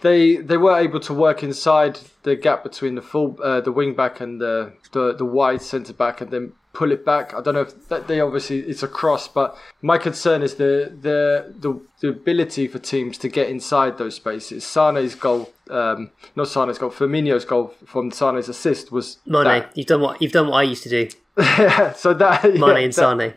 they they were able to work inside the gap between the full uh, the wing back and the the, the wide centre back and then pull it back. I don't know if that they obviously it's a cross, but my concern is the the the, the ability for teams to get inside those spaces. Sane's goal, um, not Sane's goal, Firmino's goal from Sane's assist was Mane, that. you've done what you've done what I used to do. so that Mane yeah, and that-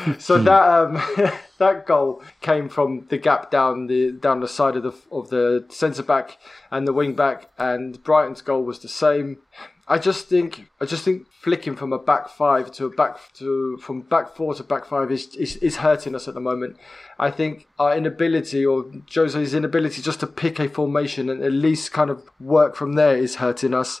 Sane. so that um, that goal came from the gap down the down the side of the of the centre back and the wing back, and Brighton's goal was the same. I just think I just think flicking from a back five to a back to from back four to back five is is, is hurting us at the moment. I think our inability or Jose's inability just to pick a formation and at least kind of work from there is hurting us.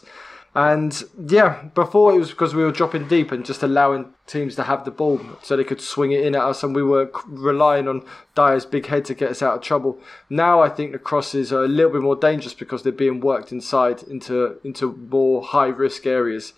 And yeah, before it was because we were dropping deep and just allowing teams to have the ball so they could swing it in at us, and we were relying on Dier's big head to get us out of trouble. Now I think the crosses are a little bit more dangerous because they're being worked inside into into more high risk areas.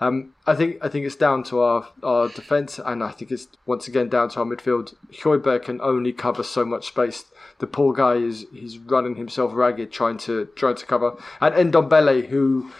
Um, I think I think it's down to our, our defence, and I think it's once again down to our midfield. Højbjerg can only cover so much space. The poor guy is he's running himself ragged trying to trying to cover. And Ndombele, who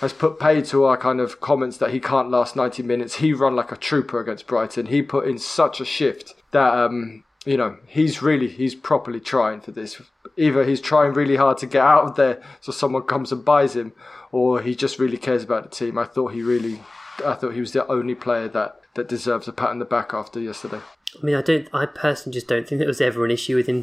has put paid to our kind of comments that he can't last 90 minutes. He run like a trooper against Brighton. He put in such a shift that um, you know he's really he's properly trying for this. Either he's trying really hard to get out of there so someone comes and buys him, or he just really cares about the team. I thought he really, I thought he was the only player that that deserves a pat on the back after yesterday. I mean, I don't. I personally just don't think there was ever an issue with him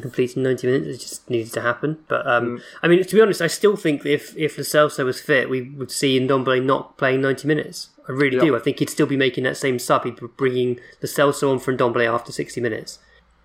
completing ninety minutes. It just needed to happen. But um, I mean, to be honest, I still think if if Celso was fit, we would see Ndombele not playing ninety minutes. I really Yeah. do. I think he'd still be making that same sub. He'd be bringing Celso on for Ndombele after sixty minutes.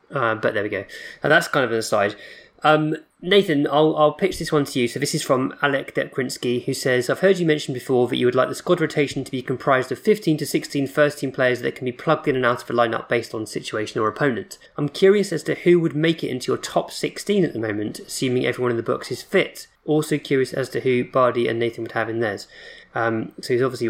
Uh, but there we go. And that's kind of an aside. Um, Nathan, I'll, I'll pitch this one to you. So this is from Alec Depkrinsky, who says, I've heard you mention before that you would like the squad rotation to be comprised of 15 to 16 first team players that can be plugged in and out of a lineup based on situation or opponent. I'm curious as to who would make it into your top 16 at the moment, assuming everyone in the books is fit. Also curious as to who Bardi and Nathan would have in theirs. Um, so he's obviously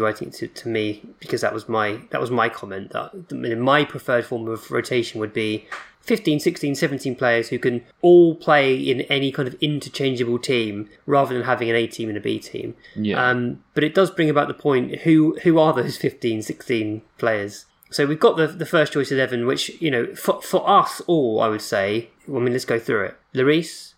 writing it to, to me because that was my that was my comment that my preferred form of rotation would be 15, 16, 17 players who can all play in any kind of interchangeable team rather than having an A team and a B team. Yeah. Um, but it does bring about the point who who are those 15, 16 players? So we've got the the first choice 11, which, you know, for, for us all, I would say, I mean, let's go through it. Lloris,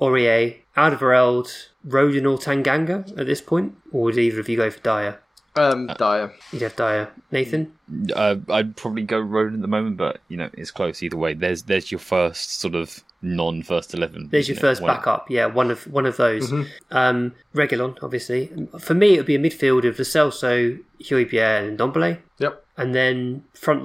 Aurier, Alderweireld, Rodon or Tanganga at this point? Or would either of you go for Dier? Um, Dier. You'd have Dier. Nathan? Uh, I'd probably go Rodon at the moment, but you know it's close either way. There's there's your first sort of non first eleven. There's your isn't first One- backup. Yeah, one of one of those. Um, Reguilón, obviously. For me, it would be a midfield of Lo Celso, Højbjerg, and Ndombele, Yep. and then front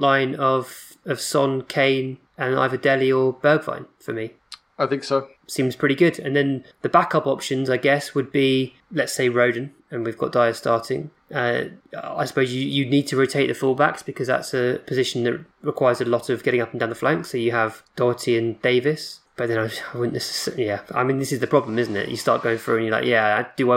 line of of Son, Kane, and either Dele or Bergwijn. For me, I think so. seems pretty good. And then the backup options, I guess, would be let's say Rodon, and we've got Dier starting. Uh, I suppose you, you need to rotate the fullbacks because that's a position that requires a lot of getting up and down the flank. So you have Doherty and Davies. But then I, I wouldn't necessarily, yeah. I mean, this is the problem, isn't it? You start going through and you're like, yeah, do I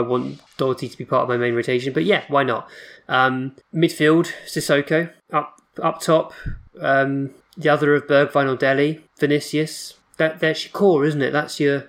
want Doherty to be part of my main rotation? But yeah, why not? Um, midfield, Sissoko. Up up top, um, the other of Bergwijn or Dele, Vinicius. That that's your core, isn't it? That's your.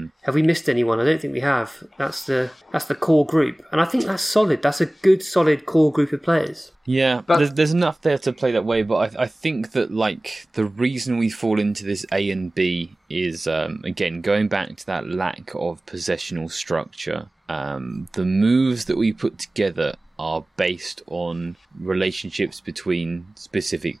Have we missed anyone? I don't think we have. That's the that's the core group, and I think that's solid. That's a good, solid core group of players. Yeah, But- there's, there's enough there to play that way, but I, I think that like the reason we fall into this A and B is um, again going back to that lack of possessional structure. Um, the moves that we put together are based on relationships between specific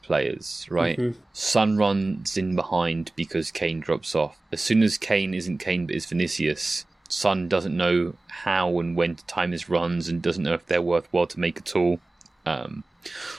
players, right? Son runs in behind because Kane drops off. As soon as Kane isn't Kane but is Vinicius, Son doesn't know how and when to time his runs and doesn't know if they're worthwhile to make at all. Um,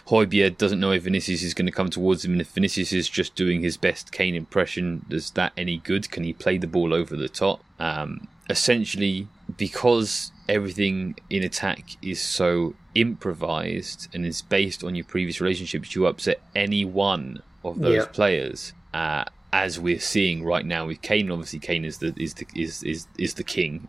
Højbjerg doesn't know if Vinicius is going to come towards him, and if Vinicius is just doing his best Kane impression, is that any good? Can he play the ball over the top? Um, essentially, because everything in attack is so improvised and is based on your previous relationships, you upset any one of those players. Uh, as we're seeing right now with Kane, obviously Kane is the is the is is, is the king,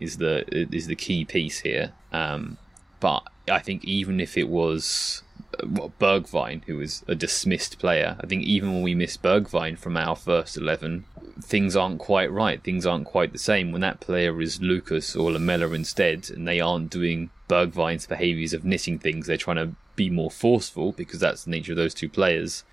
is the is the key piece here. Um, but I think even if it was uh, what Bergwijn, who was a dismissed player, I think even when we miss Bergwijn from our first eleven, things aren't quite right. Things aren't quite the same when that player is Lucas or Lamela instead, and they aren't doing Bergwijn's behaviours of knitting things. They're trying to be more forceful because that's the nature of those two players.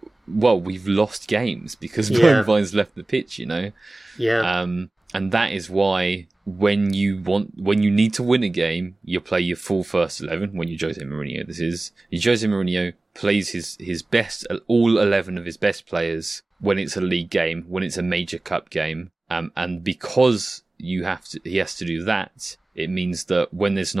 Well, we've lost games because Yeah. Bergwijn's left the pitch. You know. Yeah, Um, and that is why when you want, when you need to win a game, you play your full first eleven. When you Jose Mourinho, this is Jose Mourinho plays his his best, all eleven of his best players when it's a league game, when it's a major cup game, um, and because you have to, he has to do that. It means that when there's an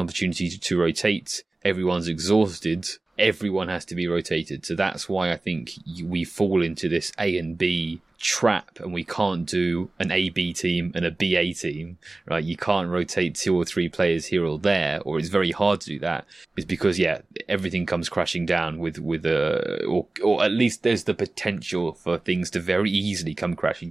opportunity to, to rotate, everyone's exhausted. Everyone has to be rotated. So that's why I think we fall into this A and B trap and we can't do an A B team and a BA team, right? You can't rotate two or three players here or there, or it's very hard to do that. Is because yeah, everything comes crashing down with with a or or at least there's the potential for things to very easily come crashing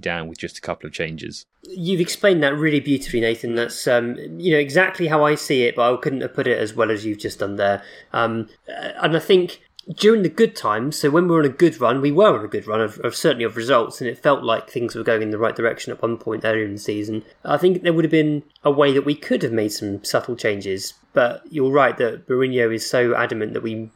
down with just a couple of changes. You've explained that really beautifully, Nathan. That's um, you know exactly how I see it, but I couldn't have put it as well as you've just done there. Um, uh, and I think during the good times, so when we were on a good run, we were on a good run of, of certainly of results, and it felt like things were going in the right direction at one point earlier in the season. I think there would have been a way that we could have made some subtle changes, but you're right that Mourinho is so adamant that we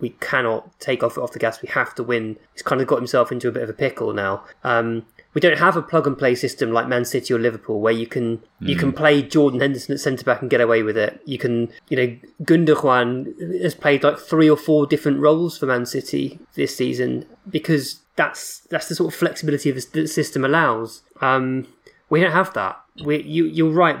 we cannot take off off the gas. We have to win. He's kind of got himself into a bit of a pickle now. Um, we don't have a plug and play system like Man City or Liverpool where you can you can play Jordan Henderson at centre back and get away with it. You can you know Gundogan has played like three or four different roles for Man City this season because that's that's the sort of flexibility the system allows. Um, we don't have that. We, you, you're right.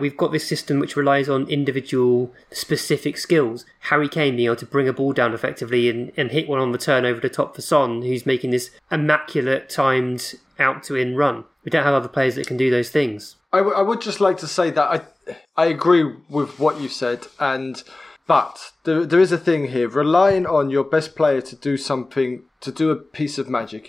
We've got this system which relies on individual specific skills. Harry Kane being able to bring a ball down effectively and, and hit one on the turn over the top for Son, who's making this immaculate timed out to in run. We don't have other players that can do those things. I, w- I would just like to say that I I agree with what you said, and but there, there is a thing here. Relying on your best player to do something to do a piece of magic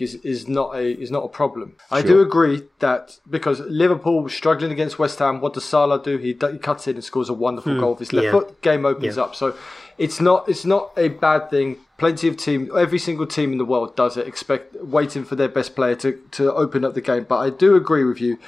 is, is not a is not a problem. I do agree that because Liverpool was struggling against West Ham, what does Salah do? He, he cuts in and scores a wonderful goal with his left yeah. foot. Game opens Yeah. up. So it's not it's not a bad thing. Plenty of team, every single team in the world does it. Expect waiting for their best player to to open up the game. But I do agree with you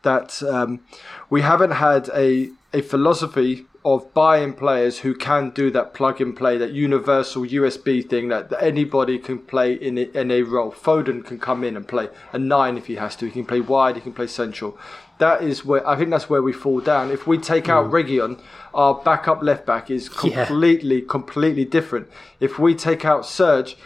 that um, we haven't had a a philosophy of buying players who can do that plug and play, that universal USB thing that anybody can play in a, in a role. Foden can come in and play a nine if he has to. He can play wide. He can play central. That is where I think that's where we fall down. If we take out mm. Reguilón, our backup left back is Yeah. completely, completely different. If we take out Serge,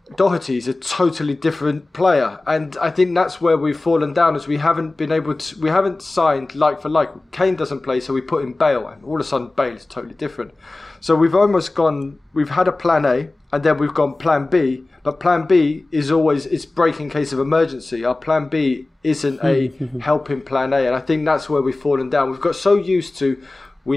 Doherty is a totally different player, and I think that's where we've fallen down. As we haven't been able to, we haven't signed like for like. Kane doesn't play, so we put in Bale, and all of a sudden Bale is totally different. So we've almost gone. We've had a plan A, and then we've gone plan B. But plan B is always it's break in case of emergency. Our plan B isn't a hmm. helping plan A, and I think that's where we've fallen down. We've got so used to we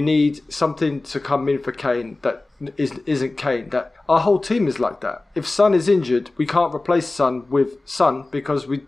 need something to come in for Kane that is, isn't Kane. That our whole team is like that. If Son is injured, we can't replace Son with Son because we.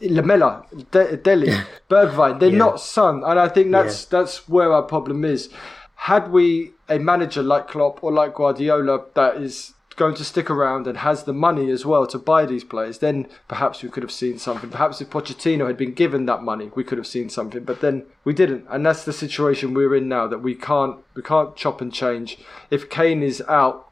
Lamela, De- Dele, Bergwijn, they're Yeah. not Son, and I think that's that's where our problem is. Had we a manager like Klopp or like Guardiola that is going to stick around and has the money as well to buy these players, then perhaps we could have seen something. Perhaps if Pochettino had been given that money, we could have seen something. But then we didn't, and that's the situation we're in now. That we can't we can't chop and change. If Kane is out,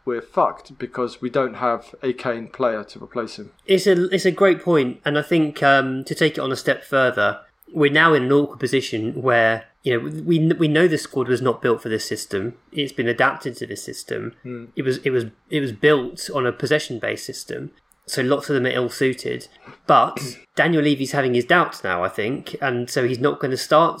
we're fucked because we don't have a Kane player to replace him. It's a it's a great point, and I think um, to take it on a step further, we're now in an awkward position where you know we we know the squad was not built for this system. It's been adapted to this system. Hmm. It was it was it was built on a possession based system. So lots of them are ill suited. But Daniel Levy's having his doubts now, I think, and so he's not going to start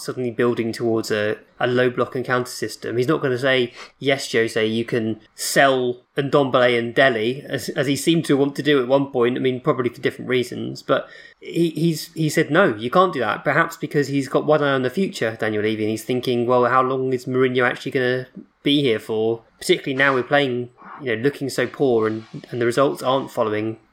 suddenly building towards a, a low block and counter system. He's not going to say, yes, Jose, you can sell Ndombele and Dele, as, as he seemed to want to do at one point. I mean, probably for different reasons, but he, he's he said no, you can't do that. Perhaps because he's got one eye on the future, Daniel Levy, and he's thinking, well, how long is Mourinho actually going to be here for? Particularly now we're playing, you know, looking so poor and and the results aren't following.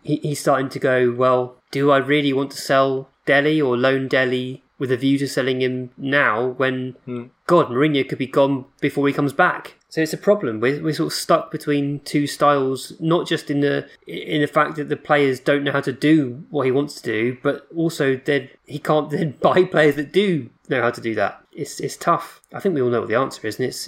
He, he's starting to go, well, do I really want to sell Dele or loan Dele with a view to selling him now when hmm. God Mourinho could be gone before he comes back? So it's a problem. We're, we're sort of stuck between two styles, not just in the in the fact that the players don't know how to do what he wants to do, but also that he can't then buy players that do know how to do that. It's it's tough. I think we all know what the answer is, and it's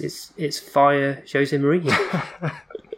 it's it's fire Jose Mourinho.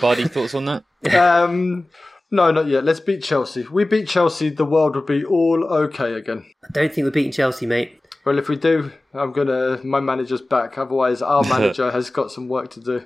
Bardi, thoughts on that? Um, no, not yet. Let's beat Chelsea. If we beat Chelsea, the world would be all okay again. I don't think we're beating Chelsea, mate. Well, if we do, I'm gonna. My manager's back. Otherwise, our manager has got some work to do.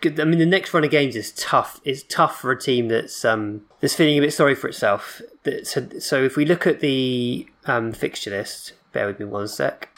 Good. I mean, the next run of games is tough. It's tough for a team that's um that's feeling a bit sorry for itself. That- So, so if we look at the um, fixture list, bear with me one sec.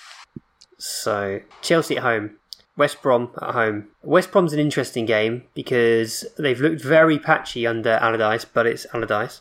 So Chelsea at home, West Brom at home. West Brom's an interesting game because they've looked very patchy under Allardyce, but it's Allardyce.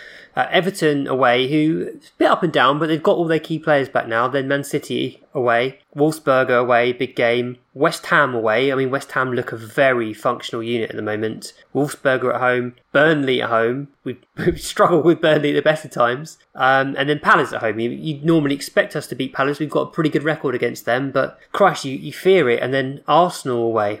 Uh, Everton away, who a bit up and down, but they've got all their key players back now. Then Man City away, Wolfsberger away, big game. West Ham away. I mean, West Ham look a very functional unit at the moment. Wolfsberger at home, Burnley at home. We've, we've with Burnley at the best of times. Um, and then Palace at home. You, you'd normally expect us to beat Palace. We've got a pretty good record against them, but Christ, you, you fear it. And then Arsenal away.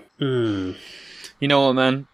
You know what, man?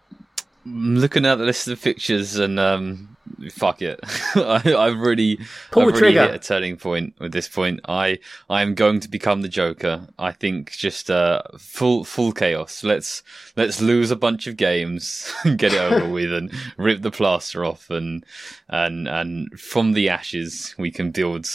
I'm looking at the list of fixtures and um, fuck it. I, I've really, Pull I've really trigger. hit a turning point with this point. I, I am going to become the Joker. I think just uh, full, full chaos. Let's let's lose a bunch of games, get it over with, and rip the plaster off, and and and from the ashes we can build,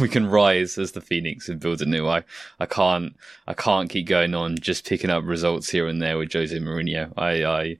we can rise as the phoenix and build anew. I, I can't, I can't keep going on just picking up results here and there with Jose Mourinho. I, I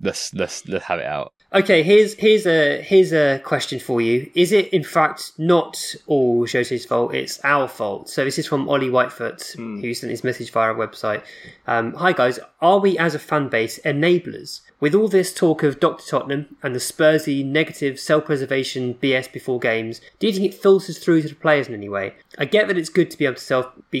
let's let's let's have it out. Okay, here's here's a here's a question for you. Is it in fact not all Jose's fault? It's our fault. So this is from Ollie Whitefoot, who sent this message via our website. Um, Hi guys, are we as a fan base enablers? With all this talk of Dr. Tottenham and the Spursy negative self-preservation BS before games, do you think it filters through to the players in any way? I get that it's good to be able to self be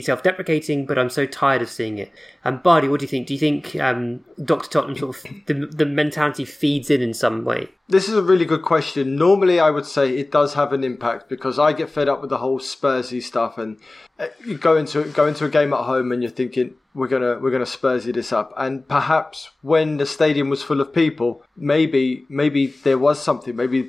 self-deprecating, but I'm so tired of seeing it. And Bardi, what do you think? Do you think um, Dr. Tottenham sort of the, the mentality feeds in in some way? This is a really good question. Normally, I would say it does have an impact because I get fed up with the whole Spursy stuff, and uh, you go into go into a game at home and you're thinking we're gonna we're gonna Spursy this up, and perhaps when the stadium was full of people, maybe maybe there was something. Maybe the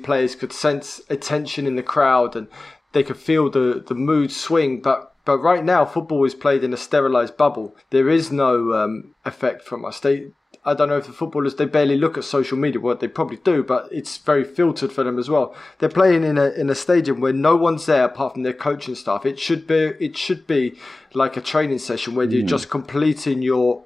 players could sense a tension in the crowd and they could feel the the mood swing, but. But right now, football is played in a sterilised bubble. There is no um, effect from us. They, I don't know if the footballers they barely look at social media. Well, they probably do, but it's very filtered for them as well. They're playing in a in a stadium where no one's there apart from their coaching staff. It should be it should be like a training session where you're hmm. just completing your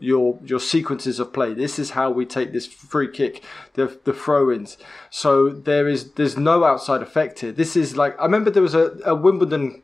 your your sequences of play. This is how we take this free kick, the the throw-ins. So there is there's no outside effect here. This is like I remember there was a, a Wimbledon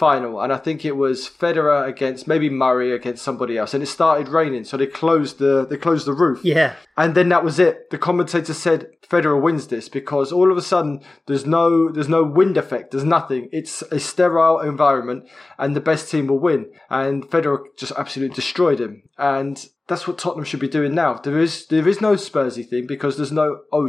final, and I think it was Federer against maybe Murray against somebody else, and it started raining, so they closed the they closed the roof. Yeah. And then that was it. The commentator said Federer wins this because all of a sudden there's no there's no wind effect. There's nothing. It's a sterile environment, and the best team will win. And Federer just absolutely destroyed him. And that's what Tottenham should be doing now. There is there is no Spursy thing because there's no oh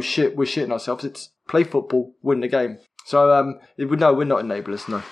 shit we're shitting ourselves. It's play football, win the game. So um, it would no we're not enablers. No.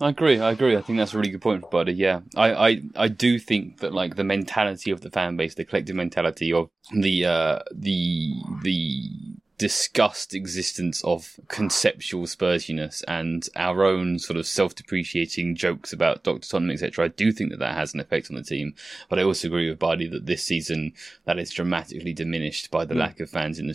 I agree. I agree. I think that's a really good point, Buddy. Yeah, I, I, I do think that like the mentality of the fan base, the collective mentality of the uh, the the discussed existence of conceptual Spursiness and our own sort of self-depreciating jokes about Doctor Tottenham, etc. I do think that that has an effect on the team, but I also agree with Buddy that this season that is dramatically diminished by the lack of fans in the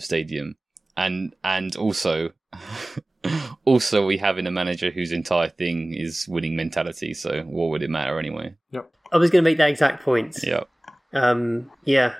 stadium, and and also. Also, we have in a manager whose entire thing is winning mentality. So, what would it matter anyway? I was going to make that exact point. Yeah, Um, yeah.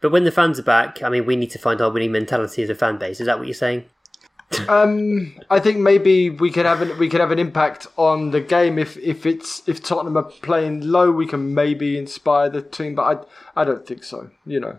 But when the fans are back, I mean, we need to find our winning mentality as a fan base. Is that what you're saying? Um, I think maybe we could have an we could have an impact on the game if if it's if Tottenham are playing low, we can maybe inspire the team. But I I don't think so. You know,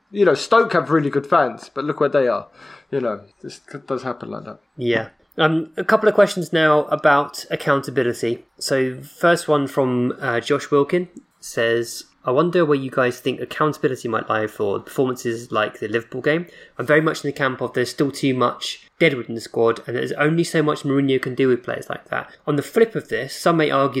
you know Stoke have really good fans, but look where they are. You know, this does happen like that. Yeah. Um, a couple of questions now about accountability. So, first one from uh, Josh Wilkin says, I wonder where you guys think accountability might lie for performances like the Liverpool game. I'm very much in the camp of there's still too much deadwood in the squad, and there's only so much Mourinho can do with players like that. On the flip of this, some may argue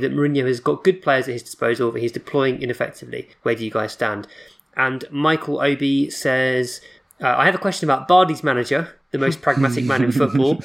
that Mourinho has got good players at his disposal that he's deploying ineffectively. Where do you guys stand? And Michael Obi says, uh, I have a question about Bardi's manager, the most pragmatic man in football.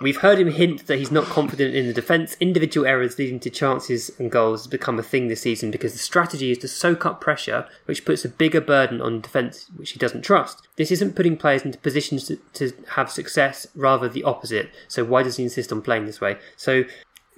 We've heard him hint that he's not confident in the defence. Individual errors leading to chances and goals has become a thing this season because the strategy is to soak up pressure, which puts a bigger burden on defence, which he doesn't trust. This isn't putting players into positions to, to have success, rather the opposite. So why does he insist on playing this way? So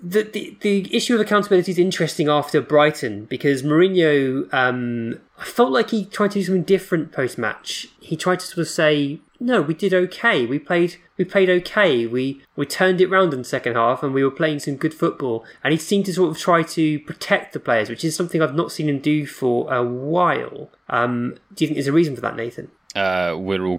the, the the issue of accountability is interesting after Brighton because Mourinho, um, I felt like he tried to do something different post match. He tried to sort of say, "No, we did okay. We played we played okay. We we turned it round in the second half, and we were playing some good football." And he seemed to sort of try to protect the players, which is something I've not seen him do for a while. Um, do you think there's a reason for that, Nathan? uh, we're all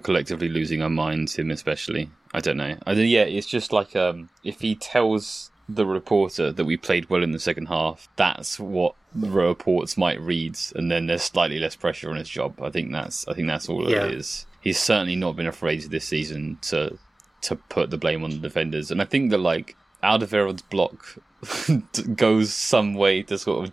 collectively losing our minds. Him especially. I don't know. I yeah, it's just like um, if he tells the reporter that we played well in the second half, that's what the reports might read, and then there's slightly less pressure on his job. I think that's I think that's all Yeah. it is. He's certainly not been afraid this season to to put the blame on the defenders, and I think that like Alderweireld's block goes some way to sort of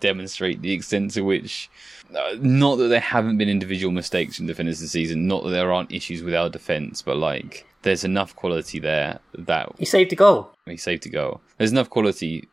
demonstrate the extent to which. Uh, not that there haven't been individual mistakes from defenders this season, not that there aren't issues with our defence, but like there's enough quality there that He saved a goal. he saved a goal. There's enough quality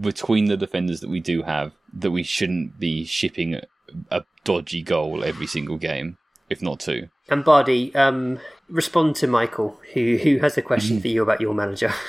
between the defenders that we do have that we shouldn't be shipping a, a dodgy goal every single game, if not two. And Bardi, um, respond to Michael, who who has a question for you about your manager.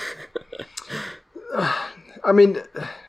I mean,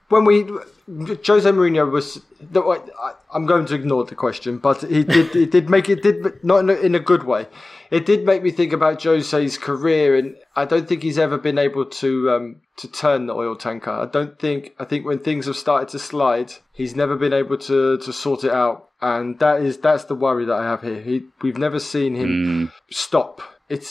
when we Jose Mourinho was, I, I'm going to ignore the question, but he did it did make it did not in a, in a good way. It did make me think about Jose's career, and I don't think he's ever been able to um, to turn the oil tanker. I don't think. I think when things have started to slide, he's never been able to to sort it out, and that is that's the worry that I have here. He, we've never seen him stop. It's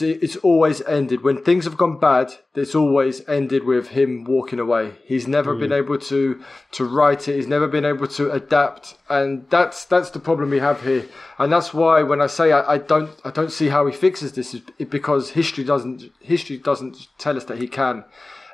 it's always ended when things have gone bad. It's always ended with him walking away. He's never been able to to write it. He's never been able to adapt, and that's that's the problem we have here. And that's why when I say I, I don't I don't see how he fixes this is because history doesn't history doesn't tell us that he can.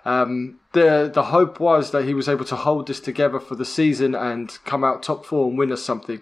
Um, the the hope was that he was able to hold this together for the season and come out top four and win us something.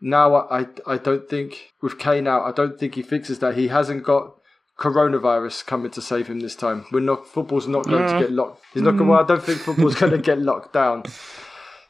Now I, I don't think with Kane out, I don't think he fixes that. He hasn't got coronavirus coming to save him this time. We're not football's not going to get locked. He's not. Well, I don't think football's going to get locked down.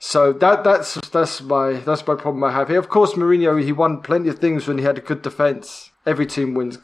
So that that's that's my that's my problem I have here. Of course, Mourinho he won plenty of things when he had a good defense. Every team wins.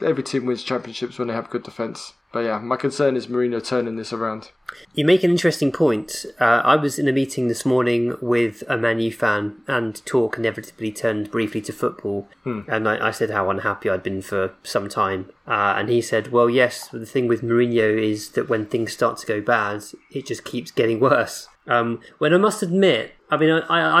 Every team wins championships when they have good defense. But yeah, my concern is Mourinho turning this around. You make an interesting point. Uh, I was in a meeting this morning with a Man U fan, and talk inevitably turned briefly to football. And I, I said how unhappy I'd been for some time. Uh, and he said, Well, yes, the thing with Mourinho is that when things start to go bad, it just keeps getting worse. Um, when I must admit, I mean, I,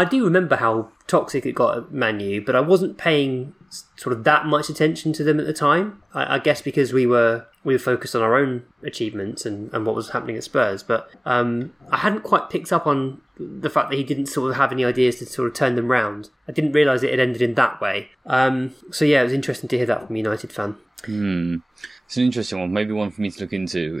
I, do remember how toxic it got at Man U, but I wasn't paying sort of that much attention to them at the time. I, I guess because we were we were focused on our own achievements and, and what was happening at Spurs. But um, I hadn't quite picked up on the fact that he didn't sort of have any ideas to sort of turn them round. I didn't realise it had ended in that way. Um, so yeah, it was interesting to hear that from a United fan. It's an interesting one. Maybe one for me to look into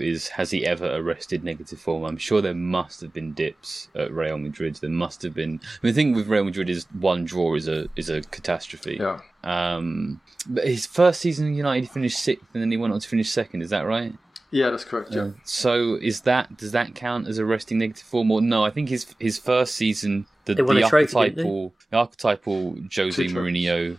is has he ever arrested negative form? I'm sure there must have been dips at Real Madrid. There must have been. I mean, the thing with Real Madrid is one draw is a is a catastrophe. Yeah. Um, but his first season in United, he finished sixth, and then he went on to finish second. Is that right? Yeah, that's correct. Yeah. So is that does that count as arresting negative form or no? I think his his first season, the, They won the a trophy, archetypal the archetypal Jose. Mourinho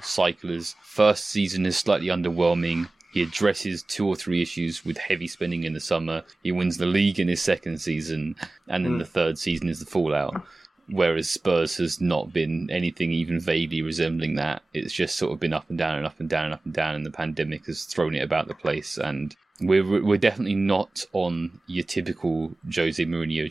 cycler's first season is slightly underwhelming. He addresses two or three issues with heavy spending in the summer. He wins the league in his second season, and then hmm. the third season is the fallout. Whereas Spurs has not been anything even vaguely resembling that. It's just sort of been up and down and up and down and up and down, and the pandemic has thrown it about the place. And we're we're definitely not on your typical Jose Mourinho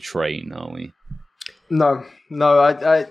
train, are we? No, no, I, I,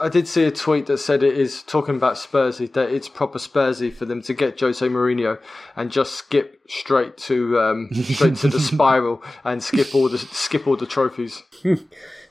I did see a tweet that said it is talking about Spursy that it's proper Spursy for them to get Jose Mourinho and just skip straight to um, straight to the spiral and skip all the skip all the trophies.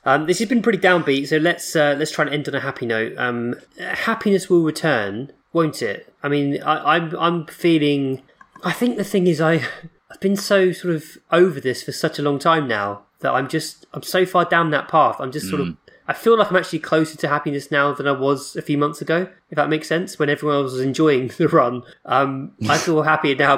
Um, this has been pretty downbeat, so let's uh, let's try and end on a happy note. Um, happiness will return, won't it? I mean, I, I'm I'm feeling. I think the thing is, I I've been so sort of over this for such a long time now that I'm just I'm so far down that path. I'm just sort of. I feel like I'm actually closer to happiness now than I was a few months ago, if that makes sense. When everyone else was enjoying the run, um, I feel happier now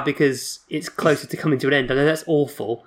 because it's closer to coming to an end. I know that's awful,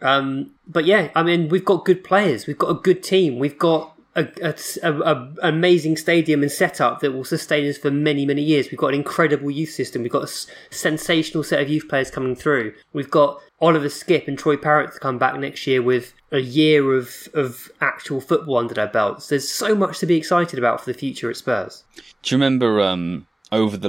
um, but yeah, I mean, we've got good players. We've got a good team. We've got a, a, a- amazing stadium and setup that will sustain us for many, many years. We've got an incredible youth system. We've got a s- sensational set of youth players coming through. We've got Oliver Skipp and Troy Parrott to come back next year with a year of, of actual football under their belts. There's so much to be excited about for the future at Spurs. Do you remember um, over the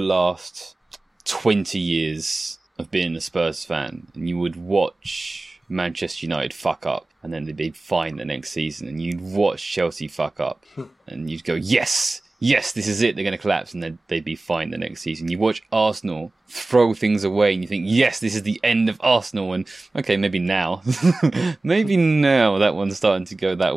last 20 years of being a Spurs fan, and you would watch Manchester United fuck up, and then they'd be fine the next season, and you'd watch Chelsea fuck up, and you'd go, yes, yes, this is it, they're going to collapse, and then they'd be fine the next season. You watch Arsenal throw things away, and you think, yes, this is the end of Arsenal, and okay, maybe now, maybe now that one's starting to go that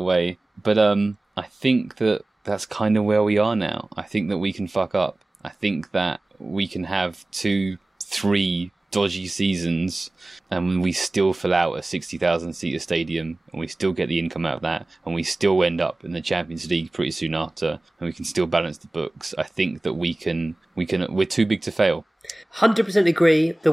way. But um, I think that that's kind of where we are now. I think that we can fuck up. I think that we can have two, three dodgy seasons, and we still fill out a sixty thousand seater stadium, and we still get the income out of that, and we still end up in the Champions League pretty soon after, and we can still balance the books. I think that we can, we can, we're too big to fail. Hundred percent agree. The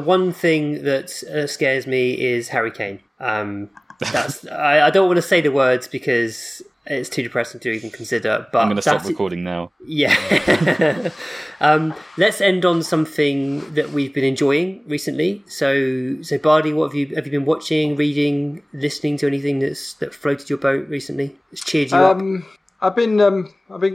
one thing that uh, scares me is Harry Kane. Um, that's I, I don't want to say the words because it's too depressing to even consider. But I'm going to stop recording now. Yeah. um, let's end on something that we've been enjoying recently. So, so Bardi, what have you have you been watching, reading, listening to anything that's that floated your boat recently? It's cheered you up. Um, I've been um, I've been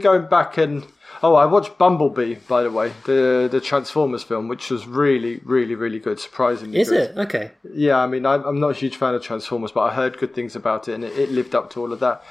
going back and oh, I watched Bumblebee by the way, the the Transformers film, which was really, really, really good. Surprisingly, Is good. it okay? Yeah, I mean, I'm, I'm not a huge fan of Transformers, but I heard good things about it, and it, it lived up to all of that.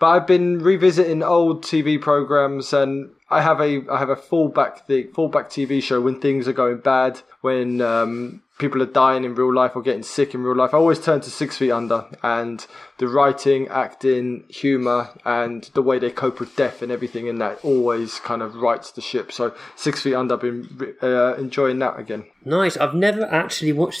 But I've been revisiting old TV programs, and I have a I have a fallback the fallback TV show when things are going bad, when um, people are dying in real life or getting sick in real life. I always turn to Six Feet Under, and the writing, acting, humor, and the way they cope with death and everything in that always kind of rights the ship. So Six Feet Under, I've been uh, enjoying that again. Nice. I've never actually watched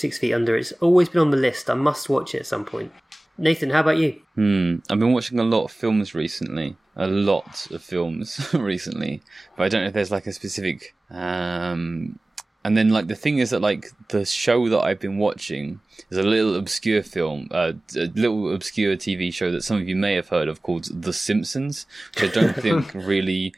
Six Feet Under. It's always been on the list. I must watch it at some point. Nathan, how about you? Hmm. I've been watching a lot of films recently. A lot of films recently, but I don't know if there's like a specific. Um, and then like the thing is that like the show that I've been watching is a little obscure film, uh, a little obscure TV show that some of you may have heard of called The Simpsons, which I don't think really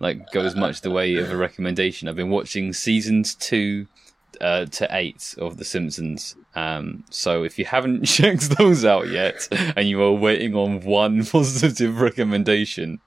like goes much the way of a recommendation. I've been watching seasons two uh, to eight of The Simpsons. Um, so if you haven't checked those out yet, and you are waiting on one positive recommendation,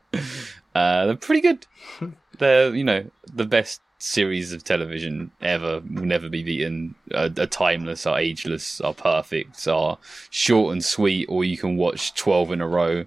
uh, they're pretty good. They're you know the best series of television ever. Will never be beaten. Are, are timeless. Are ageless. Are perfect. Are short and sweet. Or you can watch twelve in a row.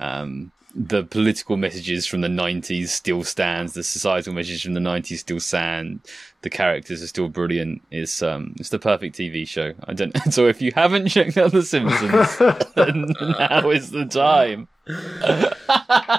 Um, the political messages from the 90s still stands the societal messages from the 90s still stand the characters are still brilliant it's um it's the perfect tv show i don't so if you haven't checked out the simpsons now is the time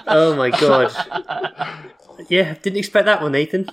Oh my god. yeah, didn't expect that one, Nathan.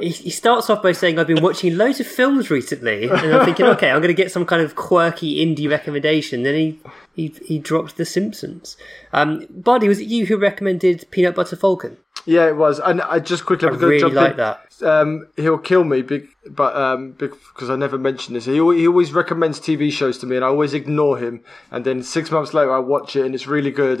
He, he starts off by saying, I've been watching loads of films recently. And I'm thinking, okay, I'm going to get some kind of quirky indie recommendation. Then he, he, he dropped The Simpsons. Um, Bardi, was it you who recommended Peanut Butter Falcon? Yeah, it was, and I just quickly I really like that. Um, he'll kill me, big, but um, because I never mentioned this, he he always recommends TV shows to me, and I always ignore him. And then six months later, I watch it, and it's really good.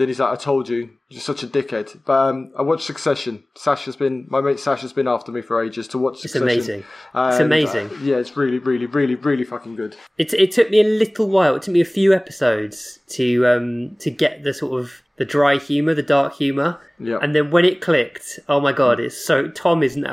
And he's like, "I told you, you're such a dickhead." But um, I watched Succession. Sasha's been my mate. Sasha's been after me for ages to watch. It's Succession. amazing. It's amazing. uh, yeah, it's really, really, really, really fucking good. It, it took me a little while. It took me a few episodes to um to get the sort of the dry humor, the dark humor, Yeah. and then when it clicked, oh my god! It's so Tom is an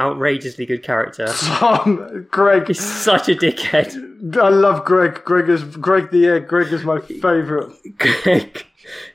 outrageously good character. Um, Greg, He's such a dickhead. I love Greg. Greg is Greg the Egg. Greg is my favorite. Greg.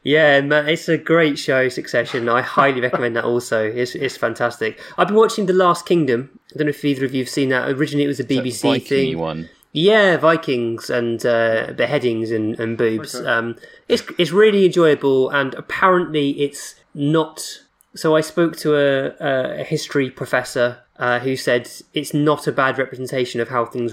Yeah, man, it's a great show, Succession. I highly recommend that. Also, it's it's fantastic. I've been watching The Last Kingdom. I don't know if either of you have seen that. Originally, it was a BBC Viking thing. one Yeah, Vikings and uh, beheadings and, and boobs. Um, it's it's really enjoyable, and apparently it's not. So I spoke to a, a history professor uh, who said it's not a bad representation of how things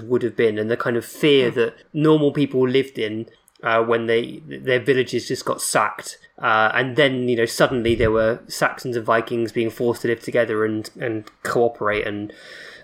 would have been, and the kind of fear that normal people lived in uh, when they their villages just got sacked, uh, and then you know suddenly there were Saxons and Vikings being forced to live together and and cooperate and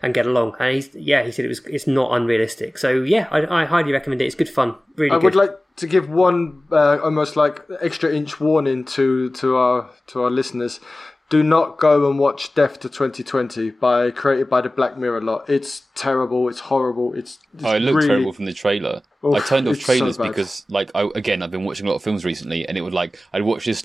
and get along. And he's yeah, he said it was it's not unrealistic. So yeah, I, I highly recommend it. It's good fun, really I good. would like to give one uh, almost like extra inch warning to to our to our listeners. Do not go and watch Death to 2020 by created by the Black Mirror lot. It's terrible. It's horrible. It's, it's Oh, it looked really, terrible from the trailer. I turned off it's so trailers because, like, I, again, I've been watching a lot of films recently, and it would like I'd watch this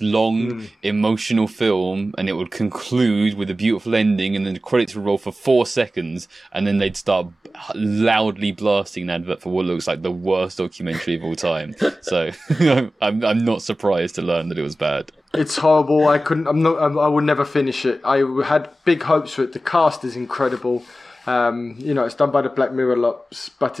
long, Hmm. emotional film, and it would conclude with a beautiful ending, and then the credits would roll for four seconds, and then they'd start loudly blasting an advert for what looks like the worst documentary of all time. so I'm I'm not surprised to learn that it was bad. It's horrible. I couldn't. I'm not. I would never finish it. I had big hopes for it. The cast is incredible. Um, you know, it's done by the Black Mirror lot, but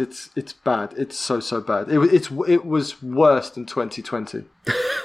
it's it's bad. It's so so bad. It wa- it's it was worse than 2020.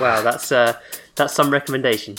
wow, that's uh, that's some recommendation.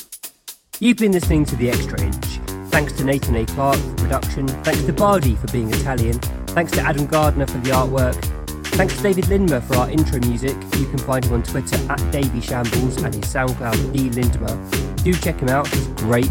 You've been listening to The Extra Inch. Thanks to Nathan A. Clark for production. Thanks to Bardi for being Italian. Thanks to Adam Gardner for the artwork. Thanks to David Lindmer for our intro music. You can find him on Twitter at Davy Shambles and his SoundCloud D Lindmer. Do check him out, he's great.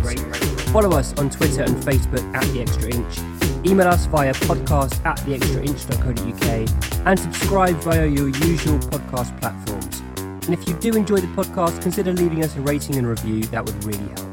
Follow us on Twitter and Facebook at The Extra Inch. Email us via podcast at theextrainch.co.uk and subscribe via your usual podcast platforms. And if you do enjoy the podcast, consider leaving us a rating and review, that would really help.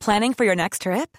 Planning for your next trip?